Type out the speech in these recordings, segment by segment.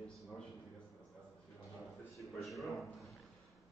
надеемся на очень интересный рассказ. Спасибо. Спасибо большое.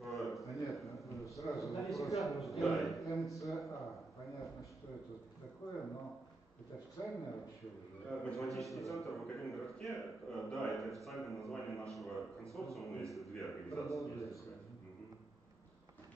Э, Понятно. Э, Сразу вопрос. Да. МЦА. Понятно, что это такое, но это официальное вообще уже? э, Математический центр в Академгородке, э, да, это официальное название нашего консорциума, если две организации есть.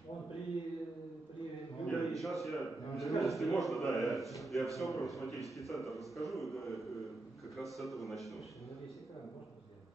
Он при, при Я, любой- сейчас я, Да. если можно, да, я, я все про математический центр расскажу, да, э, как раз с этого начну. На весь экран можно сделать?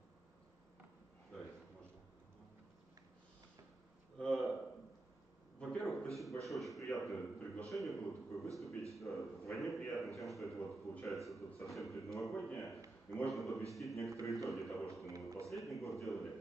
Да, если можно. Э, Во-первых, спасибо большое, очень приятное приглашение было такое выступить. Э, Вдвойне приятно тем, что это вот получается тут совсем предновогоднее, и можно подвести некоторые итоги того, что мы последний год делали.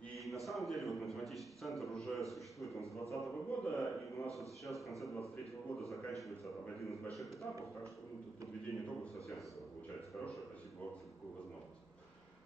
И на самом деле вот математический центр уже существует он с 2020 года, и у нас вот сейчас в конце 2023 года заканчивается там один из больших этапов, так что ну, тут подведение итогов совсем получается хорошее. Спасибо вам.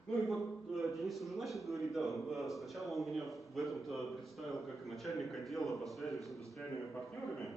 Ну и вот э, Денис уже начал говорить, да, э, сначала он меня в этом-то представил как начальник отдела по связям с индустриальными партнерами.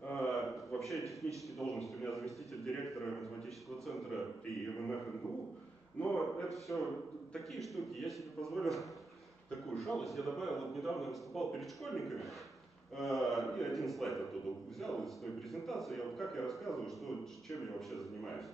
Э, вообще технические должности у меня заместитель директора математического центра при ММФ МГУ. Но это все такие штуки, я себе позволил такую шалость. Я добавил, вот недавно выступал перед школьниками, и один слайд оттуда взял из той презентации, я вот как я рассказываю, что, чем я вообще занимаюсь.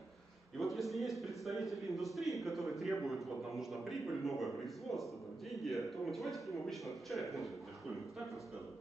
И вот если есть представители индустрии, которые требуют, вот нам нужна прибыль, новое производство, там, деньги, то математики им обычно отвечают, ну, для школьников так рассказывают.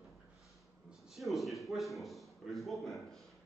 Синус есть, косинус, производная.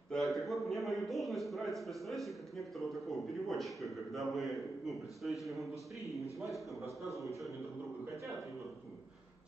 Так, так вот, мне мою должность нравится представить себе как некоторого такого переводчика, когда мы ну, представителям индустрии и математикам рассказываем, что они друг друга хотят и вот, ну,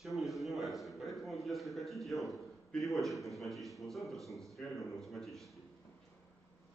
чем они занимаются. И поэтому, если хотите, я вот переводчик математического центра с индустриального математический.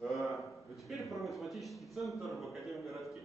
А, теперь про математический центр в Академгородке.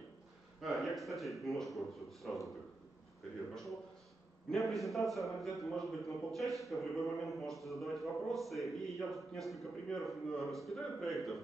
А, я, кстати, немножко вот сразу так в карьер пошел. У меня презентация, она где-то может быть на полчасика, в любой момент можете задавать вопросы, и я тут несколько примеров э, раскидаю проектов.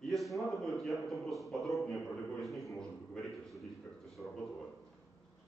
Если надо будет, я потом просто подробнее про любой из них можем поговорить, обсудить, как это все работало.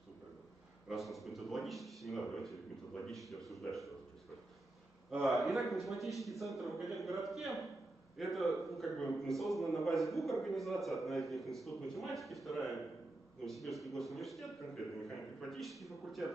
Супер. Раз у нас методологический семинар, давайте методологически обсуждать, что у происходит. А, Итак, математический центр в Академгородке. Это ну, как бы создано на базе двух организаций. Одна из них Институт математики, вторая Новосибирский госуниверситет, конкретно механико-информатический факультет.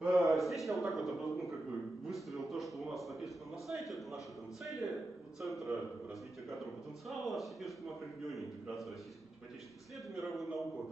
А, Здесь я вот так вот ну, как бы выставил то, что у нас написано на сайте, это наши там цели Центра развития кадрового потенциала в Сибирском макрорегионе, интеграция российских математических исследований в мировую науку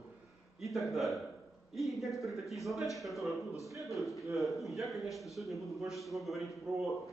и так далее. И некоторые такие задачи, которые оттуда следуют. Э, Ну, я, конечно, сегодня буду больше всего говорить про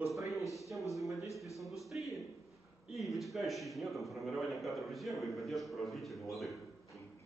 построение системы взаимодействия с индустрией и вытекающие из нее там, формирование кадров резерва и поддержку развития молодых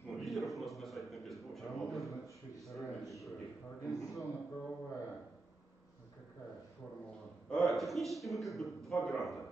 ну, лидеров у нас на сайте написано. А можно чуть раньше. Организационно-правовая какая формула? А, технически мы как бы два гранта.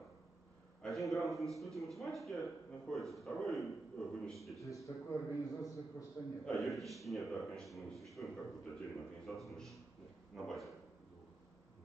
Один грант в Институте математики находится, второй э, в университете. То есть такой организации просто нет. А, юридически нет, да, конечно, мы не существуем как вот отдельная организация, ну, на базе.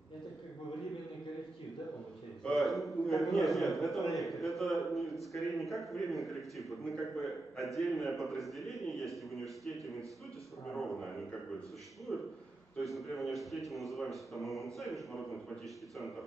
Это как бы временный коллектив, да, получается? А, нет, нет, нет, это, Проекты. это не- скорее не как временный коллектив, вот мы как бы отдельное подразделение есть и в университете, и в институте сформированы, они как бы существуют. То есть, например, в университете мы называемся там ММЦ, Международный математический центр,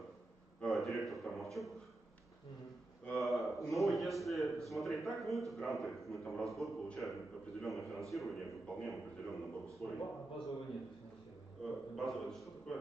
а, директор там Мовчук. А, Но если смотреть так, ну это гранты, мы там раз в год получаем определенное финансирование, выполняем определенный набор условий. Ба- Базового нет Э, финансирования. Базовое, это что такое?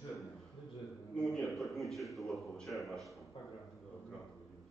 Бюджетный. Бюджет. Ну нет, только мы через вот получаем наши там По гранту. грантовые деньги.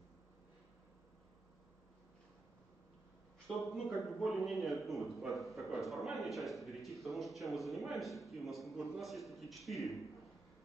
Чтобы, ну, как бы более-менее, ну, вот от такой от формальной части перейти к тому, что- чем мы занимаемся, какие у нас, вот у нас есть такие четыре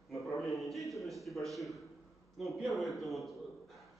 направления деятельности больших. Ну, первое это вот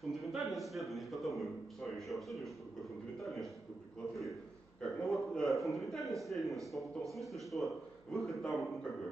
фундаментальные исследования, потом мы с вами еще обсудим, что такое фундаментальные, что такое прикладные. Как, ну вот э, фундаментальные исследования в том, в том смысле, что выход там, ну, как бы,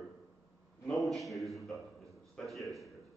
научный результат, статья, если хотите.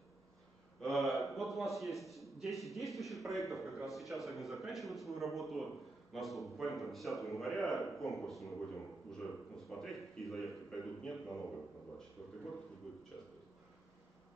Э, Вот у нас есть 10 действующих проектов, как раз сейчас они заканчивают свою работу. У нас вот буквально там 10 января конкурс мы будем уже ну, смотреть, какие заявки пройдут, нет, на новый, на 24 год, кто будет участвовать.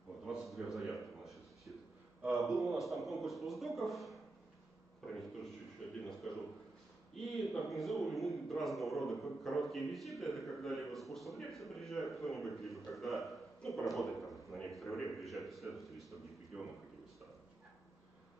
Вот, 22 заявки у нас сейчас висит. А, Был у нас там конкурс постдоков, про них тоже чуть чуть отдельно скажу. И организовывали мы разного рода короткие визиты. Это когда либо с курсом лекции приезжает кто-нибудь, либо когда, ну, поработать там на некоторое время приезжают исследователи из других регионов, каких-то стран.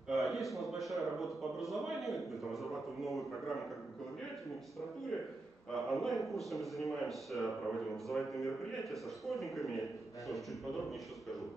А, Есть у нас большая работа по образованию, мы там разрабатываем новые программы как в бакалавриате, в магистратуре, А, онлайн-курсами занимаемся, проводим образовательные мероприятия со школьниками, тоже чуть подробнее еще скажу.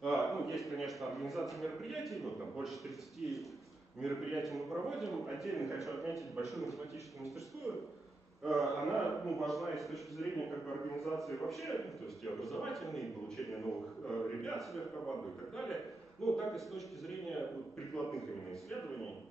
А, ну, есть, конечно, организация мероприятий, вот там больше 30 мероприятий мы проводим. Отдельно хочу отметить большую математическую мастерскую. А, она ну, важна и с точки зрения как бы, организации вообще, ну, то есть и образовательной, и получения новых э, ребят себе в команду и так далее. Ну, так и с точки зрения вот, прикладных именно исследований.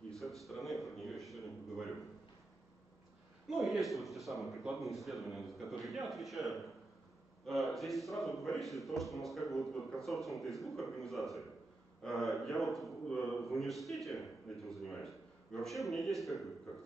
И с этой стороны я про нее еще сегодня поговорю. Ну и есть вот те самые прикладные исследования, за которые я отвечаю. Э, Здесь сразу говорюсь из-за того, что у нас как бы вот, вот консорциум из двух организаций. Э, Я вот э, в университете этим занимаюсь. И вообще у меня есть как бы как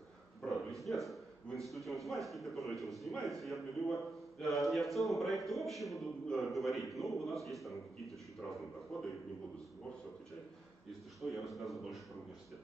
брат-близнец в институте математики, который этим занимается. Я него, э, я в целом проекты общие буду э, говорить, но у нас есть там какие-то чуть разные подходы, не буду с него все отвечать. Если что, я рассказываю больше про университет.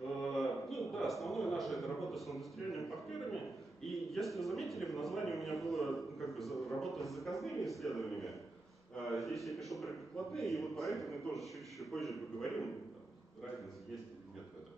Э, Ну да, основное наше это работа с индустриальными партнерами. И если вы заметили, в названии у меня было ну, как бы работа с заказными исследованиями. Э, Здесь я пишу про прикладные, и вот про это мы тоже чуть еще позже поговорим. Разница есть или нет в этом.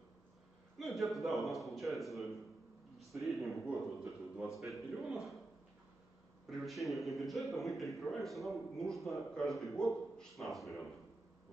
Ну и где-то, да, у нас получается в среднем в год вот это вот 25 миллионов. Привлечение вне бюджета мы перекрываемся, нам нужно каждый год 16 миллионов.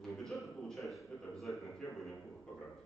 Вне бюджета получается, это обязательное требование по гранту.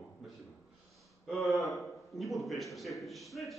О, спасибо. Э, Не буду, конечно, всех перечислять.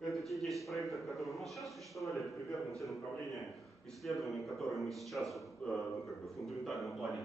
Это те 10 проектов, которые у нас сейчас существовали, это примерно те направления исследований, которые мы сейчас э, ну, как бы в фундаментальном плане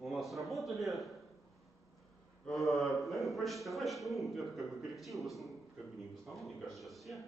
у нас работали. Э, Наверное, проще сказать, что ну, это как бы коллектив, как бы не в основном, мне кажется, сейчас все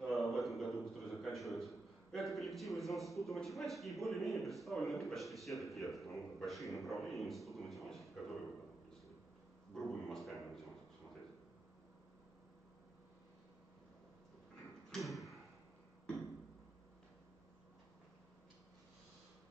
э, в этом году, которые заканчиваются. Это коллективы из Института математики и более-менее представлены ну, почти все такие ну, большие направления Института математики, которые, если грубыми мазками математику смотреть.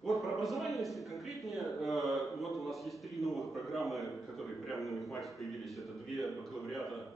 Вот про образование, если конкретнее, э, вот у нас есть три новых программы, которые прямо на математике появились. Это две бакалавриата,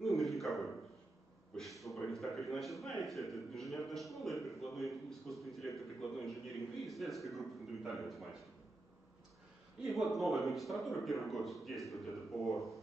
ну, наверняка вы большинство про них так или иначе знаете. Это инженерная школа, это прикладной искусственный интеллект и прикладной инженеринг и исследовательская группа фундаментальной математики. И вот новая магистратура, первый год действует это по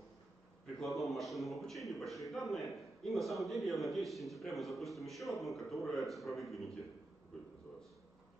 прикладному машинному обучению, большие данные. И на самом деле, я надеюсь, в сентябре мы запустим еще одну, которая цифровые двойники.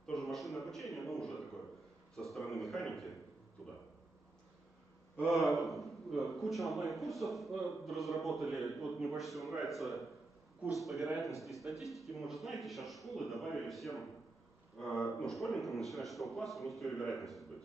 Тоже машинное обучение, но уже такое со стороны механики туда. А, э, Куча онлайн-курсов э, разработали. Вот мне больше всего нравится курс по вероятности и статистике. Вы уже знаете, сейчас школы добавили всем э, ну, школьникам, начиная с 6 класса, у них теория вероятности будет.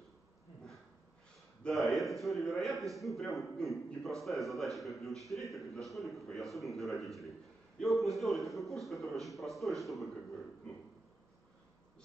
Да, и эта теория вероятности, ну, прям ну, непростая задача как для учителей, так и для школьников, и особенно для родителей. И вот мы сделали такой курс, который очень простой, чтобы как бы, ну,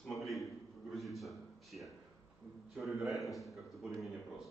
смогли погрузиться все. Теорию вероятности как-то более-менее просто.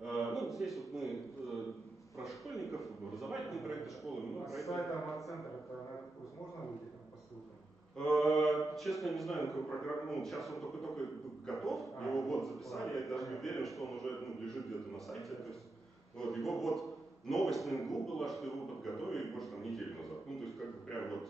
Э, Ну, здесь вот мы э, про школьников, образовательные проекты школы, А много с проектов. сайтом от центра это на этот курс можно выйти там по ссылкам? Э, Честно, я не знаю, на какую программу, ну, сейчас он только-только готов, А, его вот записали, я даже не уверен, что он уже ну, лежит где-то на сайте, то есть, вот, его вот, новость на НГУ была, что его подготовили, может, там неделю назад, ну, то есть, как бы прям вот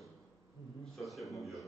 совсем новье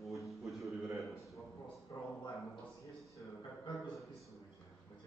по, по теории вероятности. Вопрос про онлайн у вас есть? Э, Как, как вы записываете?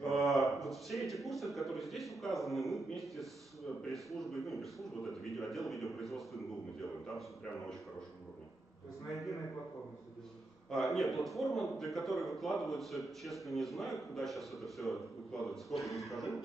А, Вот все эти курсы, которые здесь указаны, мы вместе с э, пресс-службой, ну, не пресс-службой, вот это видео, отдел видеопроизводства НГУ мы делаем, там все прямо на очень хорошем уровне. То есть на единой платформе все? А, нет, платформа, для которой выкладываются, честно не знаю, куда сейчас это все выкладывается, сходу не скажу.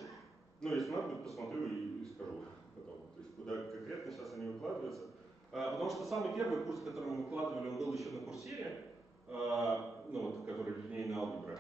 Ну, если надо будет, посмотрю и, и скажу потом. То есть, куда конкретно сейчас они выкладываются. А, потому что самый первый курс, который мы выкладывали, он был еще на курсере, а, ну, вот, который линейная алгебра.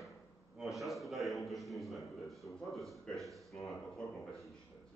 Ну, а сейчас куда, я вот точно не знаю, куда это все выкладывается, какая сейчас основная платформа в России считается.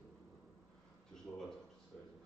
Тяжеловато представить.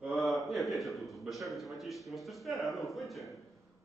А, и опять тут вот большая математическая мастерская, она вот, знаете,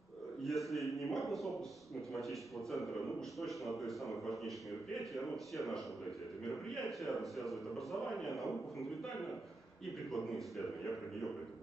э, если не Магнус Опус математического центра, ну уж точно одно из самых важнейших мероприятий, оно все наши вот эти это мероприятия, оно связывает образование, науку фундаментально и прикладные исследования. Я про нее поэтому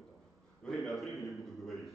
время от времени буду говорить.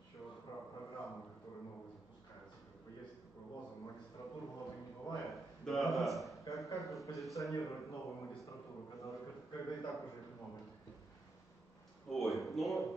Еще вот про программы, которые новые запускаются. Как бы есть такой лозунг, магистратур много не бывает. Да, да. Как, как вы Либо и так уже много. Ой, ну,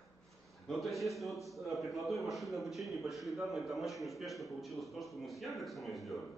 ну то есть если вот э, прикладное машинное обучение большие данные, там очень успешно получилось то, что мы с Яндексом и сделали.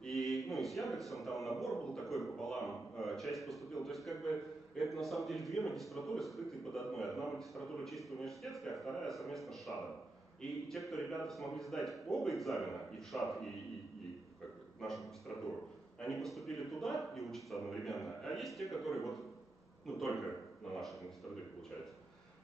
И, ну, и с Яндексом там набор был такой пополам, э, часть поступила. То есть, как бы, это на самом деле две магистратуры, скрытые под одной. Одна магистратура чисто университетская, а вторая совместно с ШАДом. И те, кто ребята смогли сдать оба экзамена, и в ШАД, и, и, и как бы, нашу магистратуру, они поступили туда и учатся одновременно. А есть те, которые вот, ну, только на нашей магистратуре получается.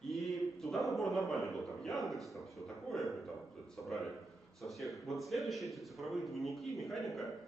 И туда набор нормальный был, там Яндекс, там все такое, мы там собрали со всех. Вот следующие эти цифровые двойники, механика,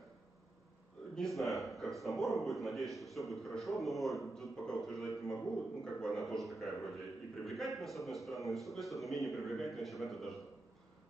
не знаю, как с набором будет, надеюсь, что все будет хорошо, но тут пока утверждать не могу. Ну, как бы она тоже такая вроде и привлекательная, с одной стороны, и с другой стороны, менее привлекательная, чем это даже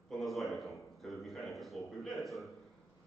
по названию, там, когда механика слово появляется,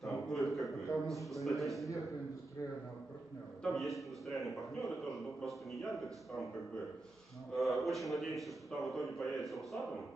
там, ну, это как бы Потому статистика. нет индустриального партнера. Там есть индустриальные партнеры тоже, но просто не Яндекс, там как бы Ну, Э, Очень надеемся, что там в итоге появится Росатом,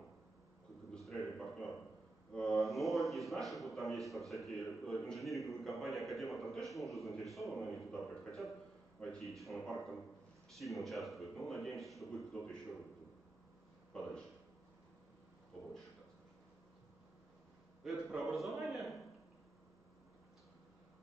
как индустриальный партнер. Э, Но из наших, вот там есть там всякие э, инжиниринговые компании, Академа там точно уже заинтересованы, они туда прям хотят войти, и технопарк там сильно участвует. Но надеемся, что будет кто-то еще подальше, побольше, так скажем. Это про образование.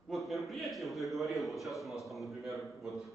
Вот мероприятие, вот я говорил, вот сейчас у нас там, например, вот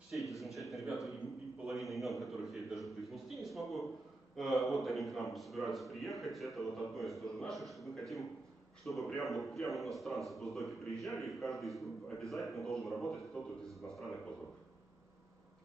все эти замечательные ребята, и, половина имен, которых я даже произнести не смогу, вот они к нам собираются приехать, это вот одно из тоже наших, что мы хотим, чтобы прям, вот, прям иностранцы постдоки приезжали, и в каждой из групп обязательно должен работать кто-то из иностранных постдоков.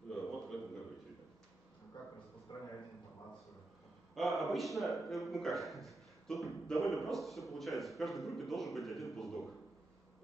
Э, вот в этом году ребята. Ну, Как распространяете информацию? А обычно, э, ну как, тут довольно просто все получается. В каждой группе должен быть один постдок.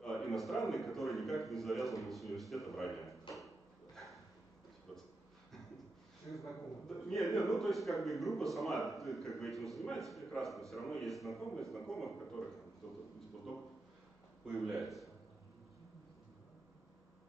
а, иностранный, который никак не завязан с университетом ранее. Вот. Все знакомы. Да, Не, не, ну то есть как бы группа сама э, как бы этим занимается прекрасно, все равно есть знакомые, знакомых, которых кто-то из постдок появляется.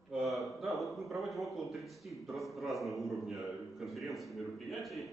Э, Да, вот мы проводим около 30 раз- разного уровня конференций, мероприятий.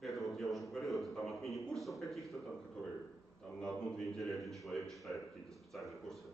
Это вот я уже говорил, это там от мини-курсов каких-то там, которые там на одну-две недели один человек читает какие-то специальные курсы,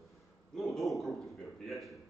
ну, до крупных мероприятий.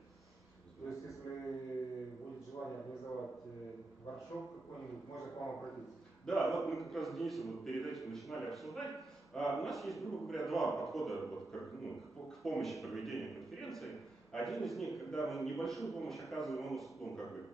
То есть, если будет желание организовать э, воркшоп какой-нибудь, можно к вам обратиться. Да, вот мы как раз с Денисом вот перед этим начинали обсуждать. А у нас есть, грубо говоря, два подхода вот, как, ну, к, по- к помощи проведению конференции. Один из них, когда мы небольшую помощь оказываем, он ну, как бы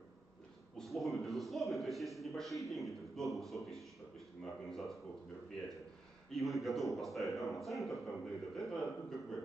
условно безусловный, то есть если небольшие деньги, то до 200 тысяч, допустим, на организацию какого-то мероприятия, и вы готовы поставить нам центр, там, да, это, это ну, как бы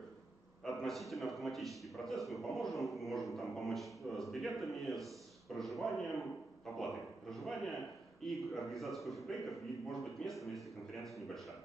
относительно автоматический процесс, мы поможем, мы можем там помочь э, с билетами, с проживанием, оплатой проживания и организацией кофе-брейков, и может быть местом, если конференция небольшая.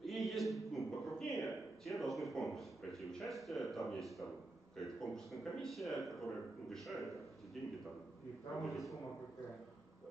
И есть ну, покрупнее, те должны в конкурсе пройти участие, там есть там какая-то конкурсная комиссия, которая ну, решает, как эти деньги там, И там уже сумма какая.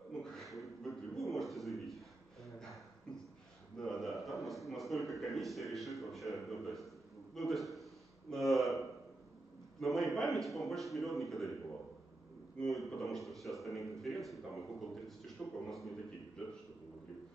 ну, как вы, любую можете заявить. Да, да, там нас- насколько комиссия решит вообще, ну то есть, ну, то есть на моей памяти, по-моему, больше миллиона никогда не было. Ну, потому что все остальные конференции, там их около 30 штук, а у нас не такие бюджеты, чтобы могли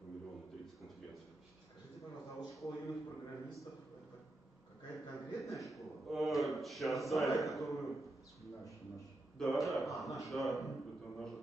по миллиону 30 конференций. Скажите, пожалуйста, а вот школа юных программистов это какая-то конкретная школа? Э, сейчас, да, которую Наша, наша. да, да, А, наша. да, это наша.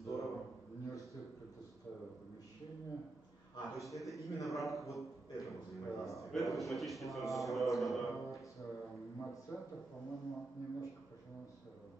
здорово. Университет предоставил помещение. А, то есть это именно в рамках вот этого взаимодействия. Это математический центр, А, да, да, да. вот, э, Матцентр, по-моему, немножко профинансировал.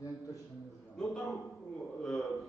Я точно не знаю. Ну, там, ну, э,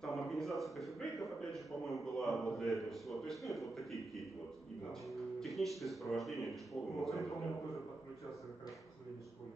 там организация кофебрейков, опять же, по-моему, была вот для этого всего. То есть, ну, это вот такие какие-то вот именно и- техническое сопровождение этой школы. Ну, это по-моему, тоже подключался как раз к последней школе.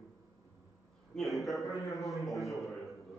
Не, ну как Примерно уровень вполне вероятно, да.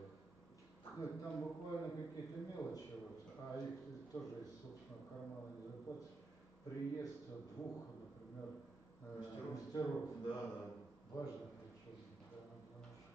Ну, там буквально какие-то мелочи, вот, а их тоже из Приезд двух, например, э, Мастеров. мастеров. Да, да. Важно причем для, для наших.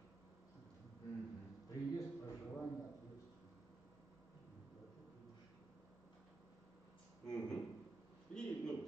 Мгм. Приезд, проживание, ответственно. Мгм. И, ну,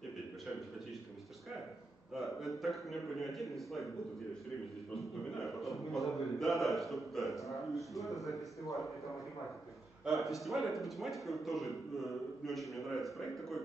опять большая математическая мастерская. Да, это, так как у меня про нее отдельные слайды будут, я все время здесь просто упоминаю, потом... Чтобы потом-. Да, да, чтобы, да. А что это за фестиваль? Это математика. А, фестиваль это математика, тоже э, не очень мне нравится проект такой.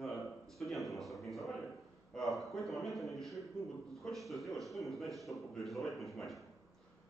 А, студенты у нас организовали. а, в какой-то момент они решили, ну, вот хочется сделать что-нибудь, знаете, чтобы популяризовать математику.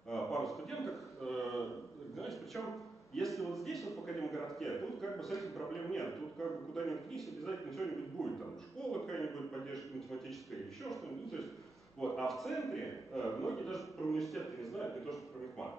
А, пару студенток э, знаете, причем, если вот здесь, вот в Академгородке, тут как бы с этим проблем нет. Тут как бы куда ни ткнись, обязательно что-нибудь будет. Там школа какая-нибудь, поддержка математическая, еще что-нибудь. Ну, то есть, вот. А в центре э, многие даже про университет не знают, не то что про мехмат.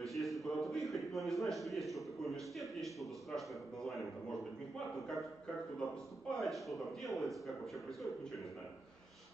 То есть, если куда-то выехать, но не знаешь, что есть что такое университет, есть что-то страшное под названием, там, может быть, мехмат, как, как туда поступать, что там делается, как вообще происходит, ничего не знаю.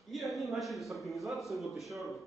И они начали с организации вот еще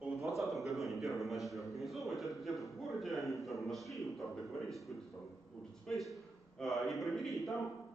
в 2020 году они первые начали организовывать, это где-то в городе, они там нашли, там договорились, какой-то там open space, э, и провели, и там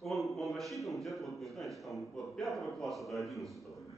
он, он рассчитан где-то, вот, не знаете, там от 5 класса до 11,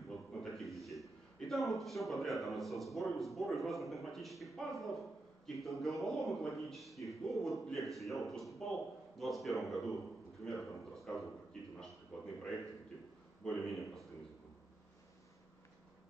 вот на таких детей. И там вот все подряд, там сборы, сборы разных математических пазлов, каких-то головоломок логических, ну вот лекции. Я вот выступал в 2021 году, например, там вот рассказывал какие-то наши прикладные проекты, такие более-менее простым языком.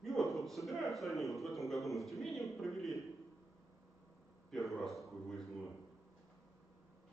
И вот, вот собираются они, вот в этом году мы в Тюмени провели первый раз такую выездную,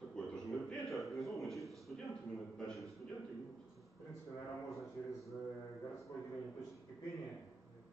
такое тоже мероприятие, организовано чисто студентами, начали студенты. И, В принципе, наверное, можно через э, городское отделение точки кипения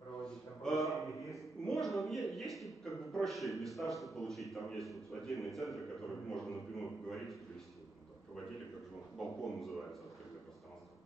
проводить там А. Можно, есть как бы проще места, чтобы получить, там есть вот отдельные центры, которые можно напрямую поговорить и провести. Там, проводили, как же он, балкон называется, открытое пространство.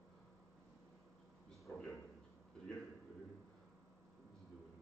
Без проблем. Приехали, провели, сделали.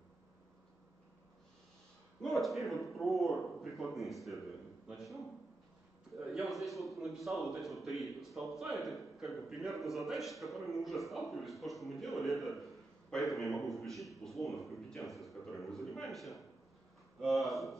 Ну а теперь вот про прикладные исследования начну. Э, Я вот здесь вот написал вот эти вот три столбца, это как бы примерно задачи, с которыми мы уже сталкивались, то, что мы делали, это Поэтому я могу включить условно в компетенции, с которой мы занимаемся. А,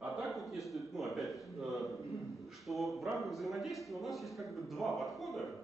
а так вот, если, ну опять, э, что в рамках взаимодействия у нас есть как бы два подхода.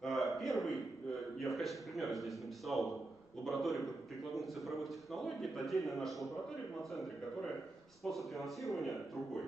Э, Первый, э, я в качестве примера здесь написал лабораторию прикладных цифровых технологий. Это отдельная наша лаборатория в Моцентре, которая способ финансирования другой.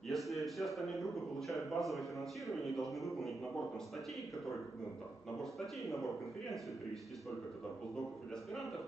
Если все остальные группы получают базовое финансирование и должны выполнить набор там, статей, который, ну, там, набор статей, набор конференций, привести столько-то там постдоков или аспирантов,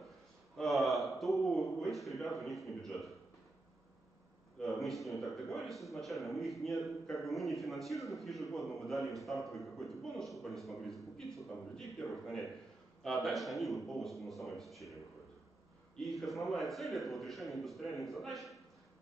а, то у этих ребят у них не бюджет. А, мы с ними так договорились изначально, мы их не, как бы мы не финансируем их ежегодно, мы дали им стартовый какой-то бонус, чтобы они смогли закупиться, там, людей первых нанять, а дальше они вот полностью на самообеспечение выходят. И их основная цель это вот решение индустриальных задач,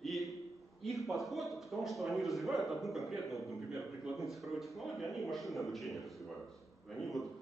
и их подход в том, что они развивают одну конкретную, например, прикладные цифровые технологии, они машинное обучение развиваются. Они вот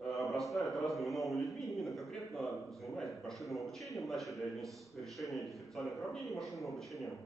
э, обрастают разными новыми людьми, именно конкретно занимаясь машинным обучением, начали они с решения дифференциальных уравнений машинным обучением,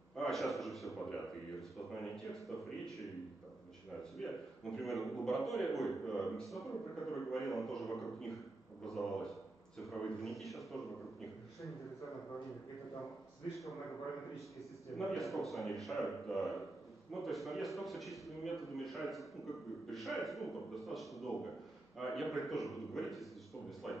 а сейчас уже все подряд, и распознание текстов, речи, и там, начинают себе. Например, лаборатория, ой, э, про которую говорил, она тоже вокруг них образовалась. Цифровые двойники сейчас тоже вокруг них. Решение дифференциальных уравнений, какие-то там слишком многопараметрические системы. На вес Кокса они решают, да. Ну, то есть на вес Кокса чистыми методами решается, ну, как бы решается, ну, там, достаточно долго. А я про это тоже буду говорить, если что, у меня слайд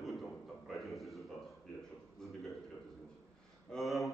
будет, там, там про один из результатов. Я что-то забегаю вперед, извините. Эм,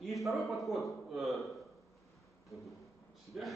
И второй подход, э, себя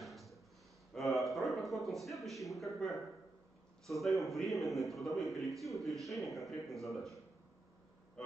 Э, Второй подход, он следующий, мы как бы создаем временные трудовые коллективы для решения конкретных задач. Э,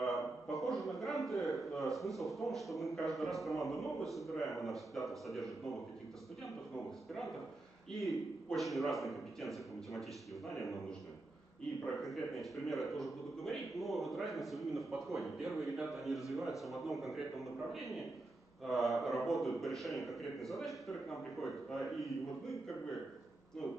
Похоже на гранты, э, смысл в том, что мы каждый раз команду новую собираем, она всегда там содержит новых каких-то студентов, новых аспирантов, и очень разные компетенции по математическим знаниям нам нужны. И про конкретные эти примеры я тоже буду говорить, но вот разница именно в подходе. Первые ребята, они развиваются в одном конкретном направлении, э, работают по решению конкретных задач, которые к нам приходят, а, и вот мы как бы, ну,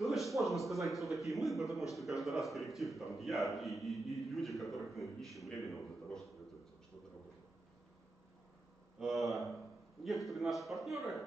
Тут очень сложно сказать, кто такие мы, потому что каждый раз коллектив, там, я и, и, и люди, которых мы ищем временно для того, чтобы это что-то работало. Э, Некоторые наши партнеры,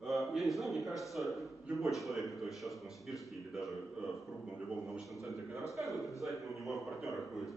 э, я не знаю, мне кажется, любой человек, который сейчас в Новосибирске или даже э, в крупном любом научном центре когда рассказывает, обязательно у него в партнерах будет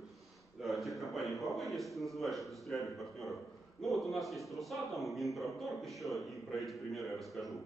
э, техкомпания Huawei, если ты называешь индустриальных партнеров. Ну вот у нас есть Росатом, Минпромторг еще, и про эти примеры я расскажу.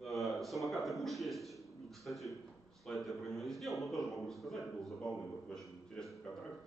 Э, Самокат и Буш есть, кстати, слайд я про него не сделал, но тоже могу рассказать, был забавный, вот, очень интересный контракт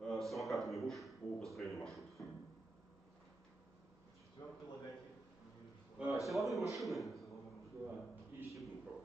э, с самокатами Буш по построению маршрутов. Четвертый логотип. Э, Силовые машины да, и Сигнупров.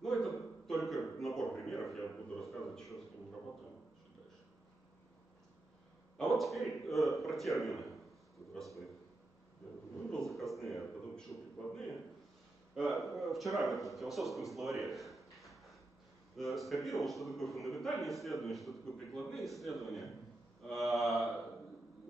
Ну, это только набор примеров, я буду рассказывать, что с ним работаем, что дальше. А вот теперь э, про термины. Тут раз мы выбрал заказные, а потом напишу прикладные. Э, вчера в этом философском словаре скопировал, что такое фундаментальные исследования, что такое прикладные исследования.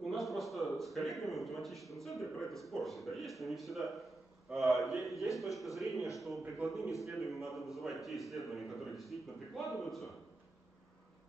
У нас просто с коллегами в математическом центре про это спор всегда есть, но не всегда есть точка зрения, что прикладными исследованиями надо вызывать те исследования, которые действительно прикладываются,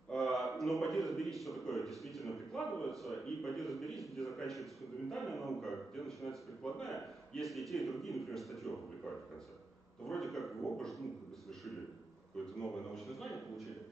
но пойди разберись, что такое действительно прикладывается, и пойди разберись, где заканчивается фундаментальная наука, где начинается прикладная. Если те, и другие, например, статью опубликовать в конце, то вроде как вы оба ну, как бы совершили какое-то новое научное знание, получили.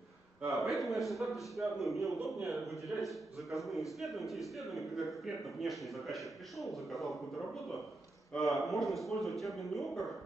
А, поэтому я всегда для себя, ну, мне удобнее выделять заказные исследования, те исследования, когда конкретно внешний заказчик пришел, заказал какую-то работу, а, можно использовать термин «неокр»,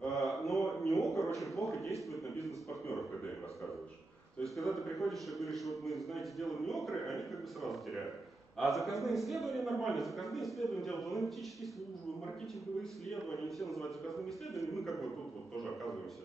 а, но неокр очень плохо действует на бизнес-партнеров, когда им рассказываешь. То есть, когда ты приходишь и говоришь, вот мы, знаете, делаем неокры, они как бы сразу теряют. А заказные исследования нормально. Заказные исследования делают аналитические службы, маркетинговые исследования, все называют заказными исследованиями. Мы как бы тут вот тоже оказываемся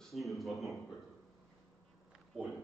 с ними в одном какой-то поле.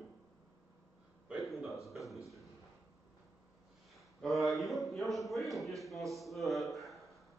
Поэтому да, заказные исследования. А, и вот я уже говорил, есть у нас э,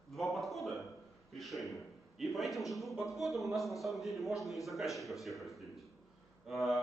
два подхода к решению. И по этим же двум подходам у нас на самом деле можно и заказчиков всех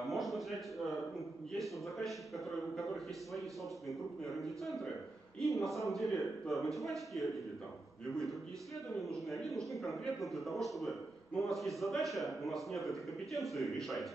можно взять, э, ну, есть вот заказчики, которые, у которых есть свои собственные крупные R&D-центры, им на самом деле математики или там любые другие исследования нужны, они нужны конкретно для того, чтобы, ну у нас есть задача, у нас нет этой компетенции, решайте.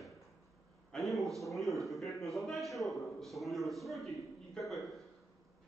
Они могут сформулировать конкретную задачу, сформулировать сроки, и как бы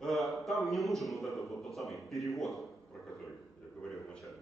э, там не нужен вот этот вот тот самый перевод, про который я говорил вначале.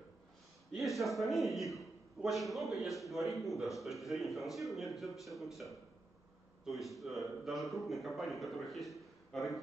Есть остальные их очень много, если говорить, ну даже с точки зрения финансирования, это где-то 50 на 50. То есть э, даже крупные компании, у которых есть,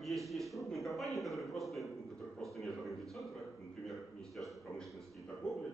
есть, есть крупные компании, которые просто, ну, которых просто нет R&D-центра, например, Министерство промышленности и торговли,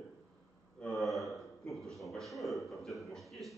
э, ну потому что оно большое, там где-то может есть,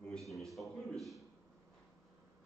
но мы с ними не столкнулись.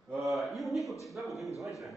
Э, и у них вот всегда, вот, вы знаете,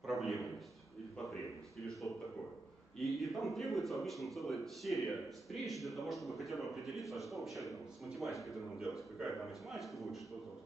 проблема есть, или потребность, или что-то такое. И, и там требуется обычно целая серия встреч для того, чтобы хотя бы определиться, а что вообще там, с математикой нам делать, какая там математика будет, что тут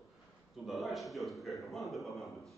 туда дальше делать, какая команда понадобится.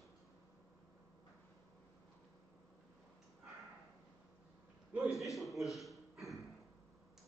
Ну и здесь вот мы же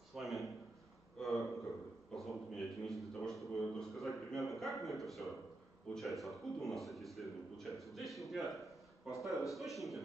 с вами э, как меня мысли для того, чтобы рассказать примерно, как мы это все получается, откуда у нас эти исследования получаются. Вот здесь вот я поставил источники,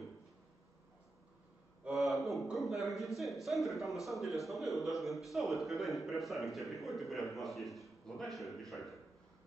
ну, крупные R&D-центры, там на самом деле основное, я даже не написал, это когда они прям сами к тебе приходят и говорят, у нас есть задача, решайте.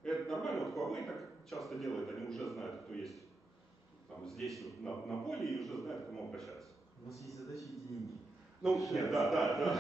Это нормально, вот Huawei так часто делает, они уже знают, кто есть там, здесь вот, на, на поле и уже знают, к кому обращаться. У нас есть задачи и деньги. Ну, нет, да, да, да.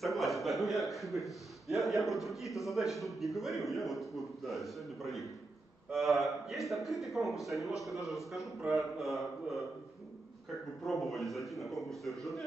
Согласен, да. Ну, я, как бы, я, я про другие-то задачи тут не говорю, я вот, вот да, сегодня про них. А, есть открытый конкурс, я немножко даже расскажу про а, а, как бы пробовали зайти на конкурсы РЖД,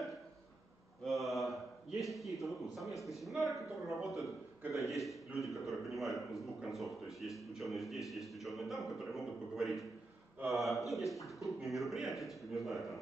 э, есть какие-то вот, ну, совместные семинары, которые работают, когда есть люди, которые понимают с двух концов, то есть есть ученые здесь, есть ученые там, которые могут поговорить. Э, ну, есть какие-то крупные мероприятия, типа, не знаю, там,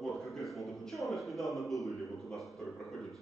вот конгресс молодых ученых недавно был, или вот у нас, который проходит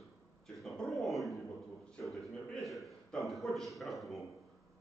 технопром, или вот, вот все вот эти мероприятия, там ты ходишь и каждому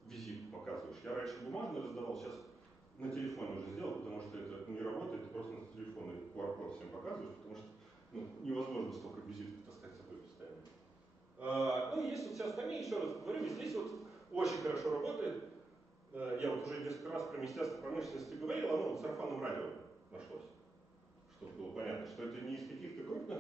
визит показываешь. Я раньше бумажно раздавал, сейчас на телефоне уже сделал, потому что это не работает, ты просто на телефоне QR-код всем показываешь, потому что ну, невозможно столько визитов таскать с собой постоянно. А, ну и есть вот все остальные, еще раз говорю, здесь вот очень хорошо работает. А, я вот уже несколько раз про Министерство промышленности говорил, оно в сарафанном радио нашлось, чтобы было понятно, что это не из каких-то крупных,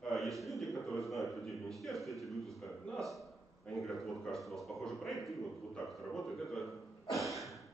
а есть люди, которые знают людей в министерстве, эти люди знают нас, они говорят, вот кажется, у вас похожий проект, и вот, вот так это работает. Это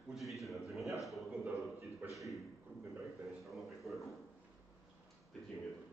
удивительно для меня, что ну, даже какие-то большие крупные проекты, они все равно приходят таким методом.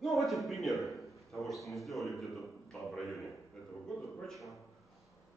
Ну, вот эти примеры того, что мы сделали где-то там в районе этого года и прочего.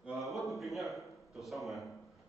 А, вот, например, то самое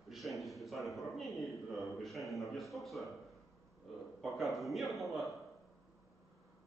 решение дифференциальных уравнений, э, решение Навье-Стокса, э, пока двумерного,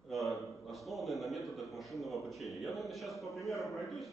э, основанное на методах машинного обучения. Я, наверное, сейчас по примерам пройдусь.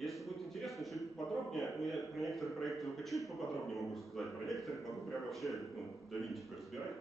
Если будет интересно, чуть подробнее, ну я про некоторые проекты только чуть поподробнее могу сказать, про некоторые могу прям вообще ну, до винтика разбирать,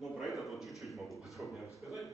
но про этот вот чуть-чуть могу подробнее рассказать.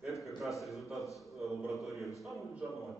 Это как раз результат э, лаборатории Рустама Луджанова.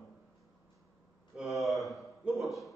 Э, ну вот,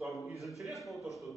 там из интересного то, что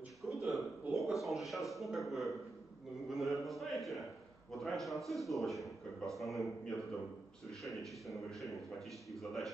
очень круто, Логос, он же сейчас, ну как бы, вы, наверное, знаете, Вот раньше АНСИС был очень как бы основным методом решения численного решения математических задач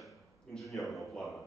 инженерного плана.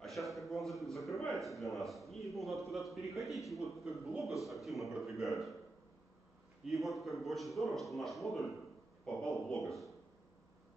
А сейчас как бы он зак- закрывается для нас, и ну, надо куда-то переходить, и вот как бы логос активно продвигают. И вот как бы очень здорово, что наш модуль попал в логос.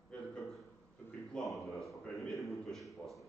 Это как, как реклама для нас, по крайней мере, будет очень классно.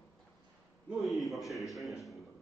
Ну и вообще решение, что мы там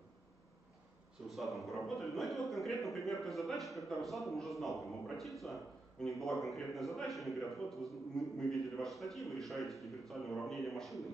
с Русатом поработали. Но это вот конкретно пример той задачи, когда Русатом уже знал, к кому обратиться. У них была конкретная задача, они говорят, вот вы, мы, мы видели ваши статьи, вы решаете дифференциальное уравнение машины.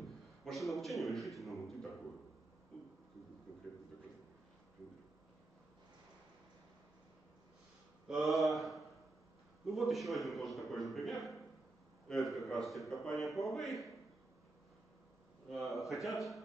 Машинное обучение вы решите нам вот и такое. Ну, конкретно такой пример. А, Ну вот еще один тоже такой же пример. Это как раз техкомпания Huawei. А, Хотят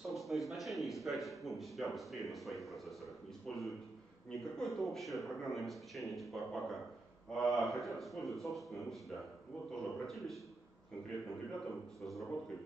собственные значения искать ну, себя быстрее на своих процессорах. Не используют не какое-то общее программное обеспечение типа Арпака, а хотят использовать собственное у себя. Вот тоже обратились конкретным ребятам с разработкой.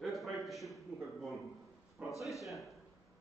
Этот проект еще, ну, как бы он в процессе,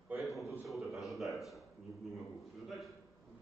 поэтому тут все вот это ожидается. Не, не могу утверждать. Ну,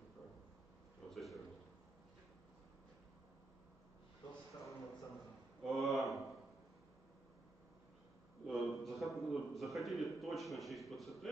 В процессе работы. Что с стороны центра? А, э, э, Заходили точно через ПЦТ,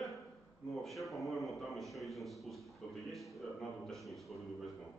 но вообще, по-моему, там еще из институтских кто-то есть, Э, надо уточнить, сколько не возьму.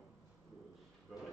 э. А,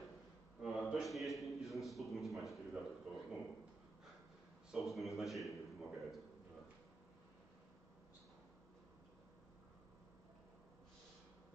Точно есть из института математики ребята, кто ну, собственными значениями помогает.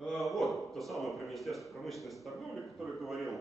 А, Вот, то самое про Министерство промышленности и торговли, которое говорил.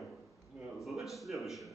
Э, Задача следующая.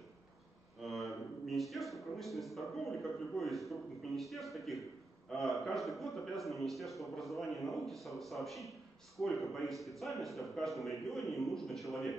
Э, Министерство промышленности и торговли, как любое из крупных министерств таких, э, каждый год обязано Министерство образования и науки со- сообщить, сколько по их специальностям в каждом регионе им нужно человек.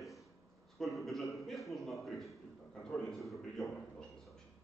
Сколько бюджетных мест нужно открыть. Или там Контрольные цифры приема они должны сообщить,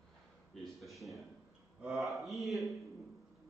если точнее. А, И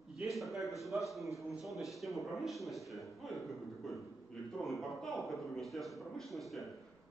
есть такая государственная информационная система промышленности, ну это как бы такой электронный портал, который Министерство промышленности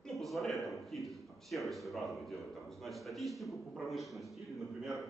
ну, позволяет там какие-то там, сервисы разные делать, там, узнать статистику по промышленности или, например,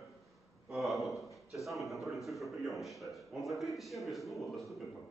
а, вот, те самые контрольные цифры приема считать. Он закрытый сервис, ну вот доступен там,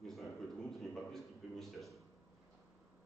не знаю, какой-то внутренней подписки по министерству.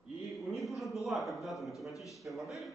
И у них уже была когда-то математическая модель,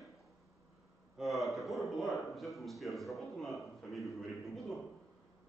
э, которая была где-то в Москве разработана, фамилию говорить не буду,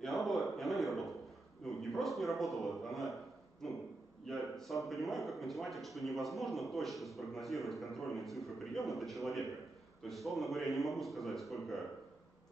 и она, была, и она не работала. Ну, не просто не работала, она, ну, я сам понимаю, как математик, что невозможно точно спрогнозировать контрольные цифры приема до человека. То есть, словно говоря, я не могу сказать, сколько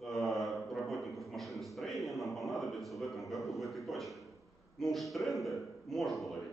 э, работников машиностроения нам понадобится в этом году в этой точке. Но уж тренды можно ловить.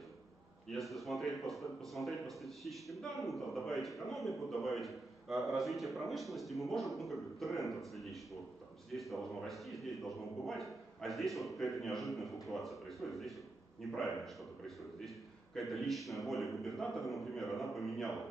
Если смотреть по, посмотреть по статистическим данным, там, добавить экономику, добавить э, развитие промышленности, мы можем ну, как бы тренд отследить, что вот, там, здесь должно расти, здесь должно убывать, а здесь вот какая-то неожиданная флуктуация происходит, здесь вот неправильное что-то происходит. Здесь какая-то личная воля губернатора, например, она поменяла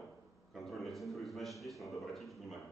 контрольные цифры, и значит здесь надо обратить внимание.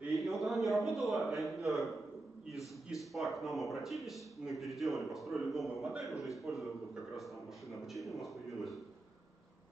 И, и вот она не работала, а, э, из ИСПА к нам обратились, мы переделали, построили новую модель, уже используя вот как раз машинное обучение у нас появилось,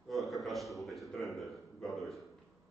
э, как раз чтобы вот эти тренды угадывать.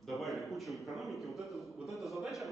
Добавили кучу экономики. Вот, это, вот эта задача,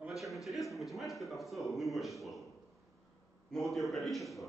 она чем интересна, математика там в целом, ну не очень сложно. Но вот ее количество,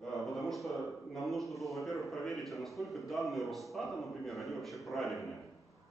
э, потому что нам нужно было, во-первых, проверить, а насколько данные Росстата, например, они вообще правильные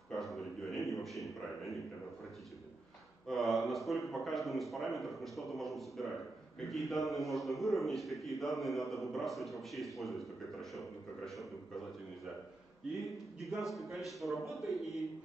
в каждом регионе, они вообще неправильные, они прям отвратительные. Э, Насколько по каждому из параметров мы что-то можем собирать. Какие данные можно выровнять, какие данные надо выбрасывать, вообще использовать как, это расчетный, как расчетный показатель нельзя. И гигантское количество работы, и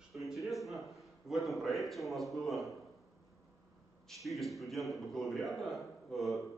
что интересно, в этом проекте у нас было 4 студента бакалавриата, э,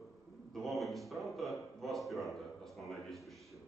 два магистранта, два аспиранта, основная действующая сила.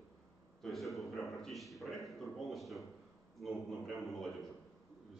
То есть это вот прям практический проект, который полностью, ну, ну прям на молодежи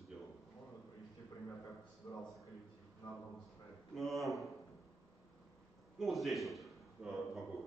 сделан. Можно привести пример, как собирался коллектив на одном из проектов? Ну вот здесь вот а, могу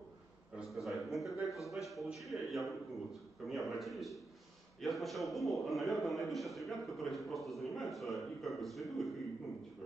рассказать. Мы когда эту задачу получили, я, ну, вот, ко мне обратились, я сначала думал, а, наверное, найду сейчас ребят, которые этим просто занимаются, и как бы сведу их, и, ну, типа,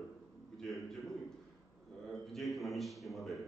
где, где мы, э, где экономические модели.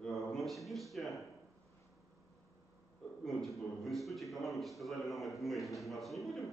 Э, В Новосибирске, э, ну, типа, в Институте экономики сказали нам, это мы этим заниматься не будем.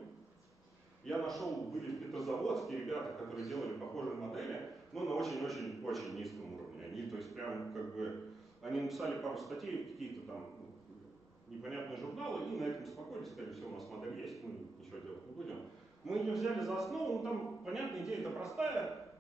Я нашел, были в ребята, которые делали похожие модели, но на очень-очень-очень низком. Они, то есть, прям как бы, они написали пару статей, какие-то там, ну, непонятные журналы, и на этом успокоились, сказали, все, у нас модель есть, мы ничего делать не будем. Мы ее взяли за основу, ну там, понятная идея это простая,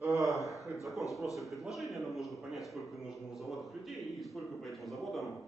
э, это закон спроса и предложения, нам нужно понять, сколько нужно на заводах людей и сколько по этим заводам,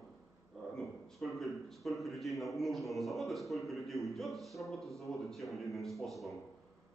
э, ну, сколько, сколько людей нам нужно на заводах, сколько людей уйдет с работы с завода тем или иным способом,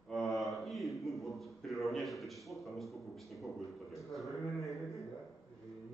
и ну, вот приравнять это число к тому, сколько выпускников будет. Это временные ряды, да?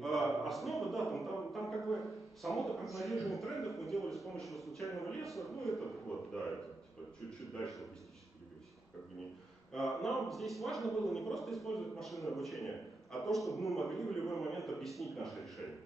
А, Основа, да, там, там, там как бы само-то прогнозирование трендов мы делали с помощью случайного леса, ну это вот, да, это типа чуть-чуть дальше логистической регрессии, как бы не. А, Нам здесь важно было не просто использовать машинное обучение, а то, чтобы мы могли в любой момент объяснить наше решение.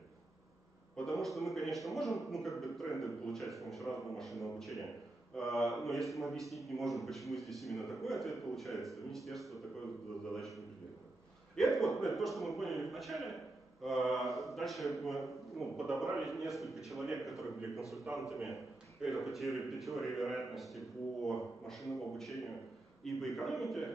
Потому что мы, конечно, можем, ну, как бы тренды получать с помощью разного машинного обучения, а, но если мы объяснить не можем, почему здесь именно такой ответ получается, то министерство такой задачу не принимает. И это вот это то, что мы поняли в начале. А, Дальше мы ну, подобрали несколько человек, которые были консультантами это по теории, по теории вероятности, по машинному обучению и по экономике.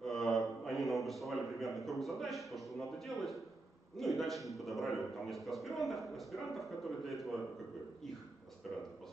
А, Они нам обрисовали примерно круг задач, то, что надо делать. Ну и дальше мы подобрали вот там несколько аспирантов, аспирантов, которые для этого, как бы их аспирантов.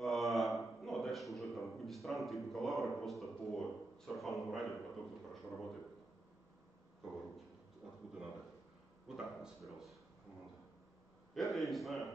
А, Ну а дальше уже там магистранты и бакалавры просто по сарафанному радио, про то, кто хорошо работает, кого руки, откуда надо. Вот так у нас собиралась команда. Это, я не знаю,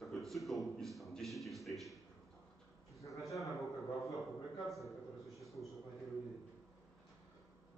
такой цикл из там, 10 встреч. То есть изначально был как бы обзор публикаций, которые существуют, чтобы найти людей.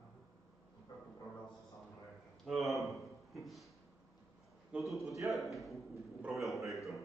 Ага. Как управлялся сам проект? А, Ну тут вот я управлял проектом.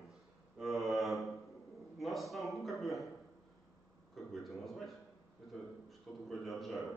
А, нас там, ну как бы, как бы это назвать? Это что-то вроде agile.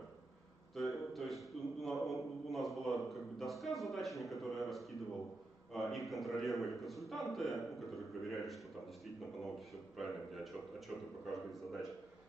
То, то есть у, на- у- у нас была как бы доска с задачами, которые я раскидывал. А, Их контролировали консультанты, ну, которые проверяли, что там действительно по науке все правильно, где отчет, отчеты по каждой из задач.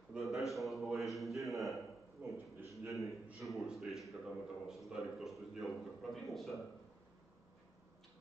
Да- Дальше у нас была еженедельная, ну, типа еженедельная живую встреча, когда мы там обсуждали, кто что сделал, как продвинулся.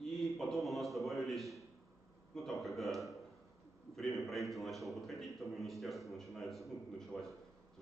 И потом у нас добавились, ну там, когда время проекта начало подходить, там министерство начинается, ну, началось,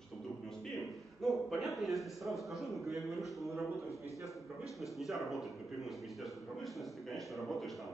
что вдруг не успеем. Ну, понятно, я здесь сразу скажу, я говорю, что мы работаем с Министерством промышленности, нельзя работать напрямую с Министерством промышленности, ты, конечно, работаешь там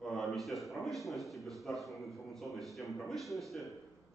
э, Министерство промышленности, Государственная информационная система промышленности,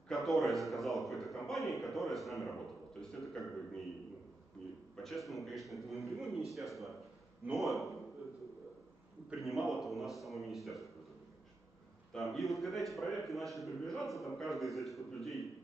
которая заказала какой-то компании, которая с нами работала. То есть это как бы не, ну, не по-честному, конечно, это не напрямую министерство, но принимало это у нас само министерство. Там, и вот когда эти проверки начали приближаться, там каждый из этих вот людей,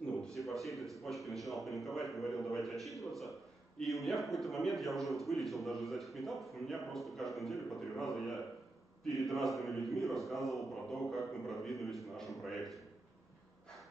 ну вот все, по всей этой цепочке начинал паниковать, говорил, давайте отчитываться. И у меня в какой-то момент, я уже вот вылетел даже из этих метапов, у меня просто каждую неделю по три раза я перед разными людьми рассказывал про то, как мы продвинулись в нашем проекте.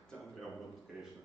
Там прям вот, конечно.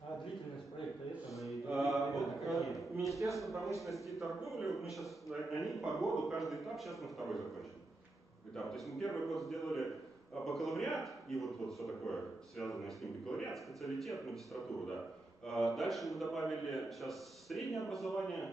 А длительность проекта этого и А, вот, э, Министерство промышленности и торговли, вот мы сейчас, они по году каждый этап, сейчас мы второй закончим. Этап. То есть мы первый год сделали а, бакалавриат, и вот, вот все такое, связанное с ним, бакалавриат, специалитет, магистратуру, да. А, Дальше мы добавили сейчас среднее образование,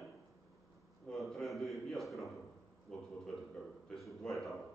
э, тренды и аспирантуру. Вот, вот в этот как. То есть вот два этапа.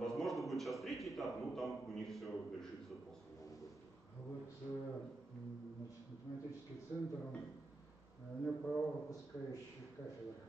Возможно, будет сейчас третий этап, ну там у них все решится после Нового года. А вот э, значит, математический центр, э, у него права выпускающих кафедр.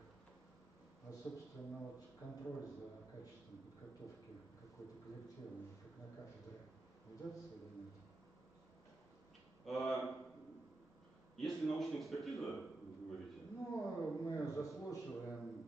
А, собственно, вот контроль за качеством подготовки какой-то коллективной, как на кафедре, ведется или нет? А, Если научная экспертиза, вы говорите, Ну, мы заслушиваем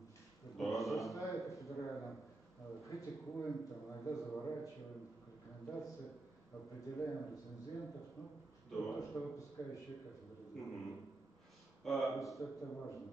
Да, да. кафедральном, э, критикуем, там, иногда заворачиваем рекомендации, определяем рецензентов, ну, Да. то, что выпускающие кафедры. То А, есть это важно.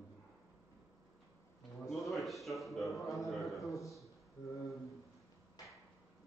У вас- Ну давайте сейчас, да, Ну, Она да, как-то э,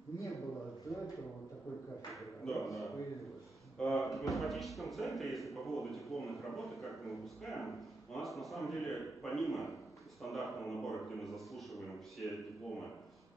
не было до этого вот такой кафедры, а Да, да. появилась. А, В математическом центре, если по поводу дипломных работ и как мы выпускаем, у нас на самом деле помимо стандартного набора, где мы заслушиваем все дипломы,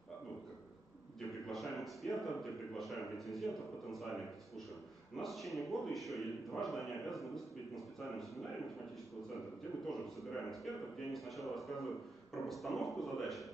а, ну, где приглашаем экспертов, где приглашаем рецензентов потенциальных слушаем, у нас в течение года еще дважды они обязаны выступить на специальном семинаре математического центра, где мы тоже собираем экспертов, где они сначала рассказывают про постановку задачи,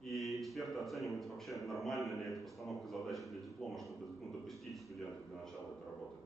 и эксперты оценивают вообще нормально ли эта постановка задачи для диплома, чтобы ну, допустить студентов для начала этой работы.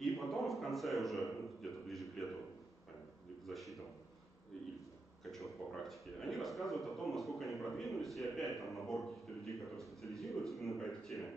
И потом в конце уже, ну, где-то ближе к лету, к защитам и к отчету по практике, они рассказывают о том, насколько они продвинулись, и опять там набор каких-то людей, которые специализируются, теме.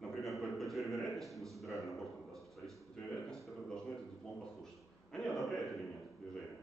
Например, по, по теории вероятности мы собираем набор там, да, специалистов по теории вероятности, которые должны этот диплом послушать. Они одобряют или нет движение.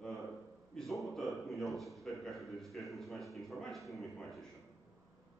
Э, из опыта, ну я вот секретарь кафедры дискретной математики и информатики на мехмате еще,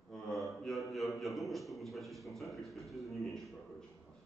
э, я, я, я думаю, что в математическом центре экспертиза не меньше проходит, чем у нас.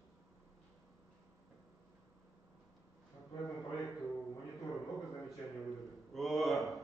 Вот По этому проекту монитора много замечаний выдали? Э,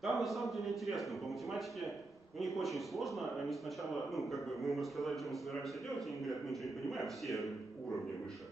Там на самом деле интересно, по математике у них очень сложно, они сначала, ну, как бы мы им рассказали, что мы собираемся делать, и они говорят, мы ничего не понимаем, все уровни выше.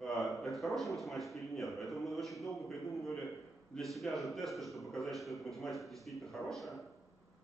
А, Это хорошая математика или нет? Поэтому мы очень долго придумывали для себя же тесты, чтобы показать, что эта математика действительно хорошая.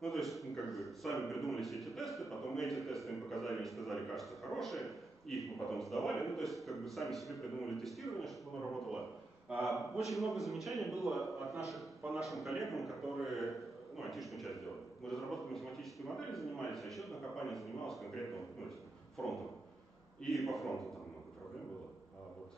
Ну, то есть, ну, как бы, сами придумали все эти тесты, потом мы эти тесты им показали и сказали, кажется, хорошие, их мы потом сдавали, ну, то есть, как бы, сами себе придумали тестирование, чтобы оно работало. А, Очень много замечаний было от наших, по нашим коллегам, которые ну, айтишную часть делали. Мы разработкой математической модели занимались, а еще одна компания занималась конкретно ну, фронтом. И по фронту там много проблем было. А вот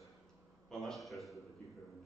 по нашей части таких не было.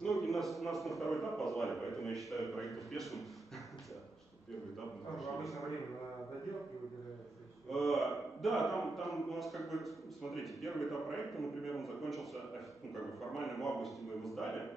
Ну и нас, нас на второй этап позвали, поэтому я считаю проект успешным. Что Первый этап мы прошли. обычно время на доделки выделяется. Э, Да, там, там у нас как бы, смотрите, первый этап проекта, например, он закончился, офи- ну, как бы формально в августе мы его сдали,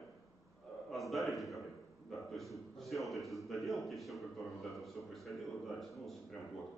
а сдали в декабре. Да, то есть вот все вот эти доделки, все, которое вот это все происходило, да, тянулся прям год.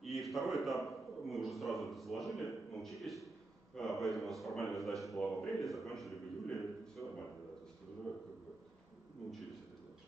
И второй этап мы уже сразу это заложили, научились, а, поэтому у нас формальная задача была в апреле, закончили в июле, все нормально, да, то есть уже как бы научились это делать.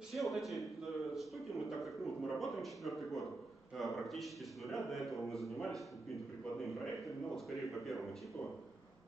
Все вот эти э, штуки, мы так как ну, вот мы работаем четвертый год, э, практически с нуля, до этого мы занимались какими-то прикладными проектами, но вот скорее по первому типу,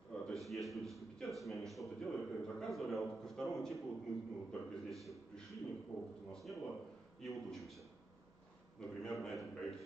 э, то есть есть люди с компетенциями, они что-то делали, когда заказывали, а вот ко второму типу вот мы ну, только здесь пришли, никакого опыта у нас не было, и вот учимся. Например, на этом проекте.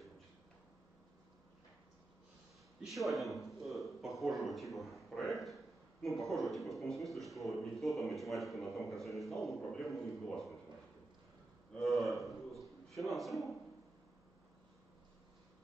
Еще один э, похожего типа проект, ну, похожего типа в том смысле, что никто там математику на том конце не знал, но проблема у них была с математикой. Э, Финанс.ру,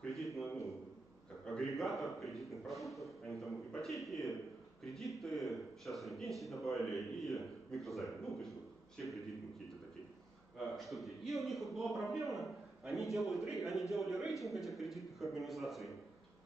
кредитный, ну, как агрегатор кредитных продуктов, они там ипотеки, кредиты, сейчас они пенсии добавили и микрозаймы, ну, то есть вот все кредитные какие-то такие э, штуки. И у них вот была проблема, они, делают, они делали рейтинг этих кредитных организаций,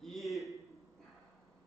и,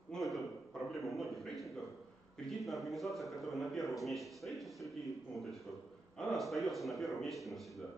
ну, это проблема многих рейтингов, кредитная организация, которая на первом месте стоит среди ну, вот этих вот, она остается на первом месте навсегда.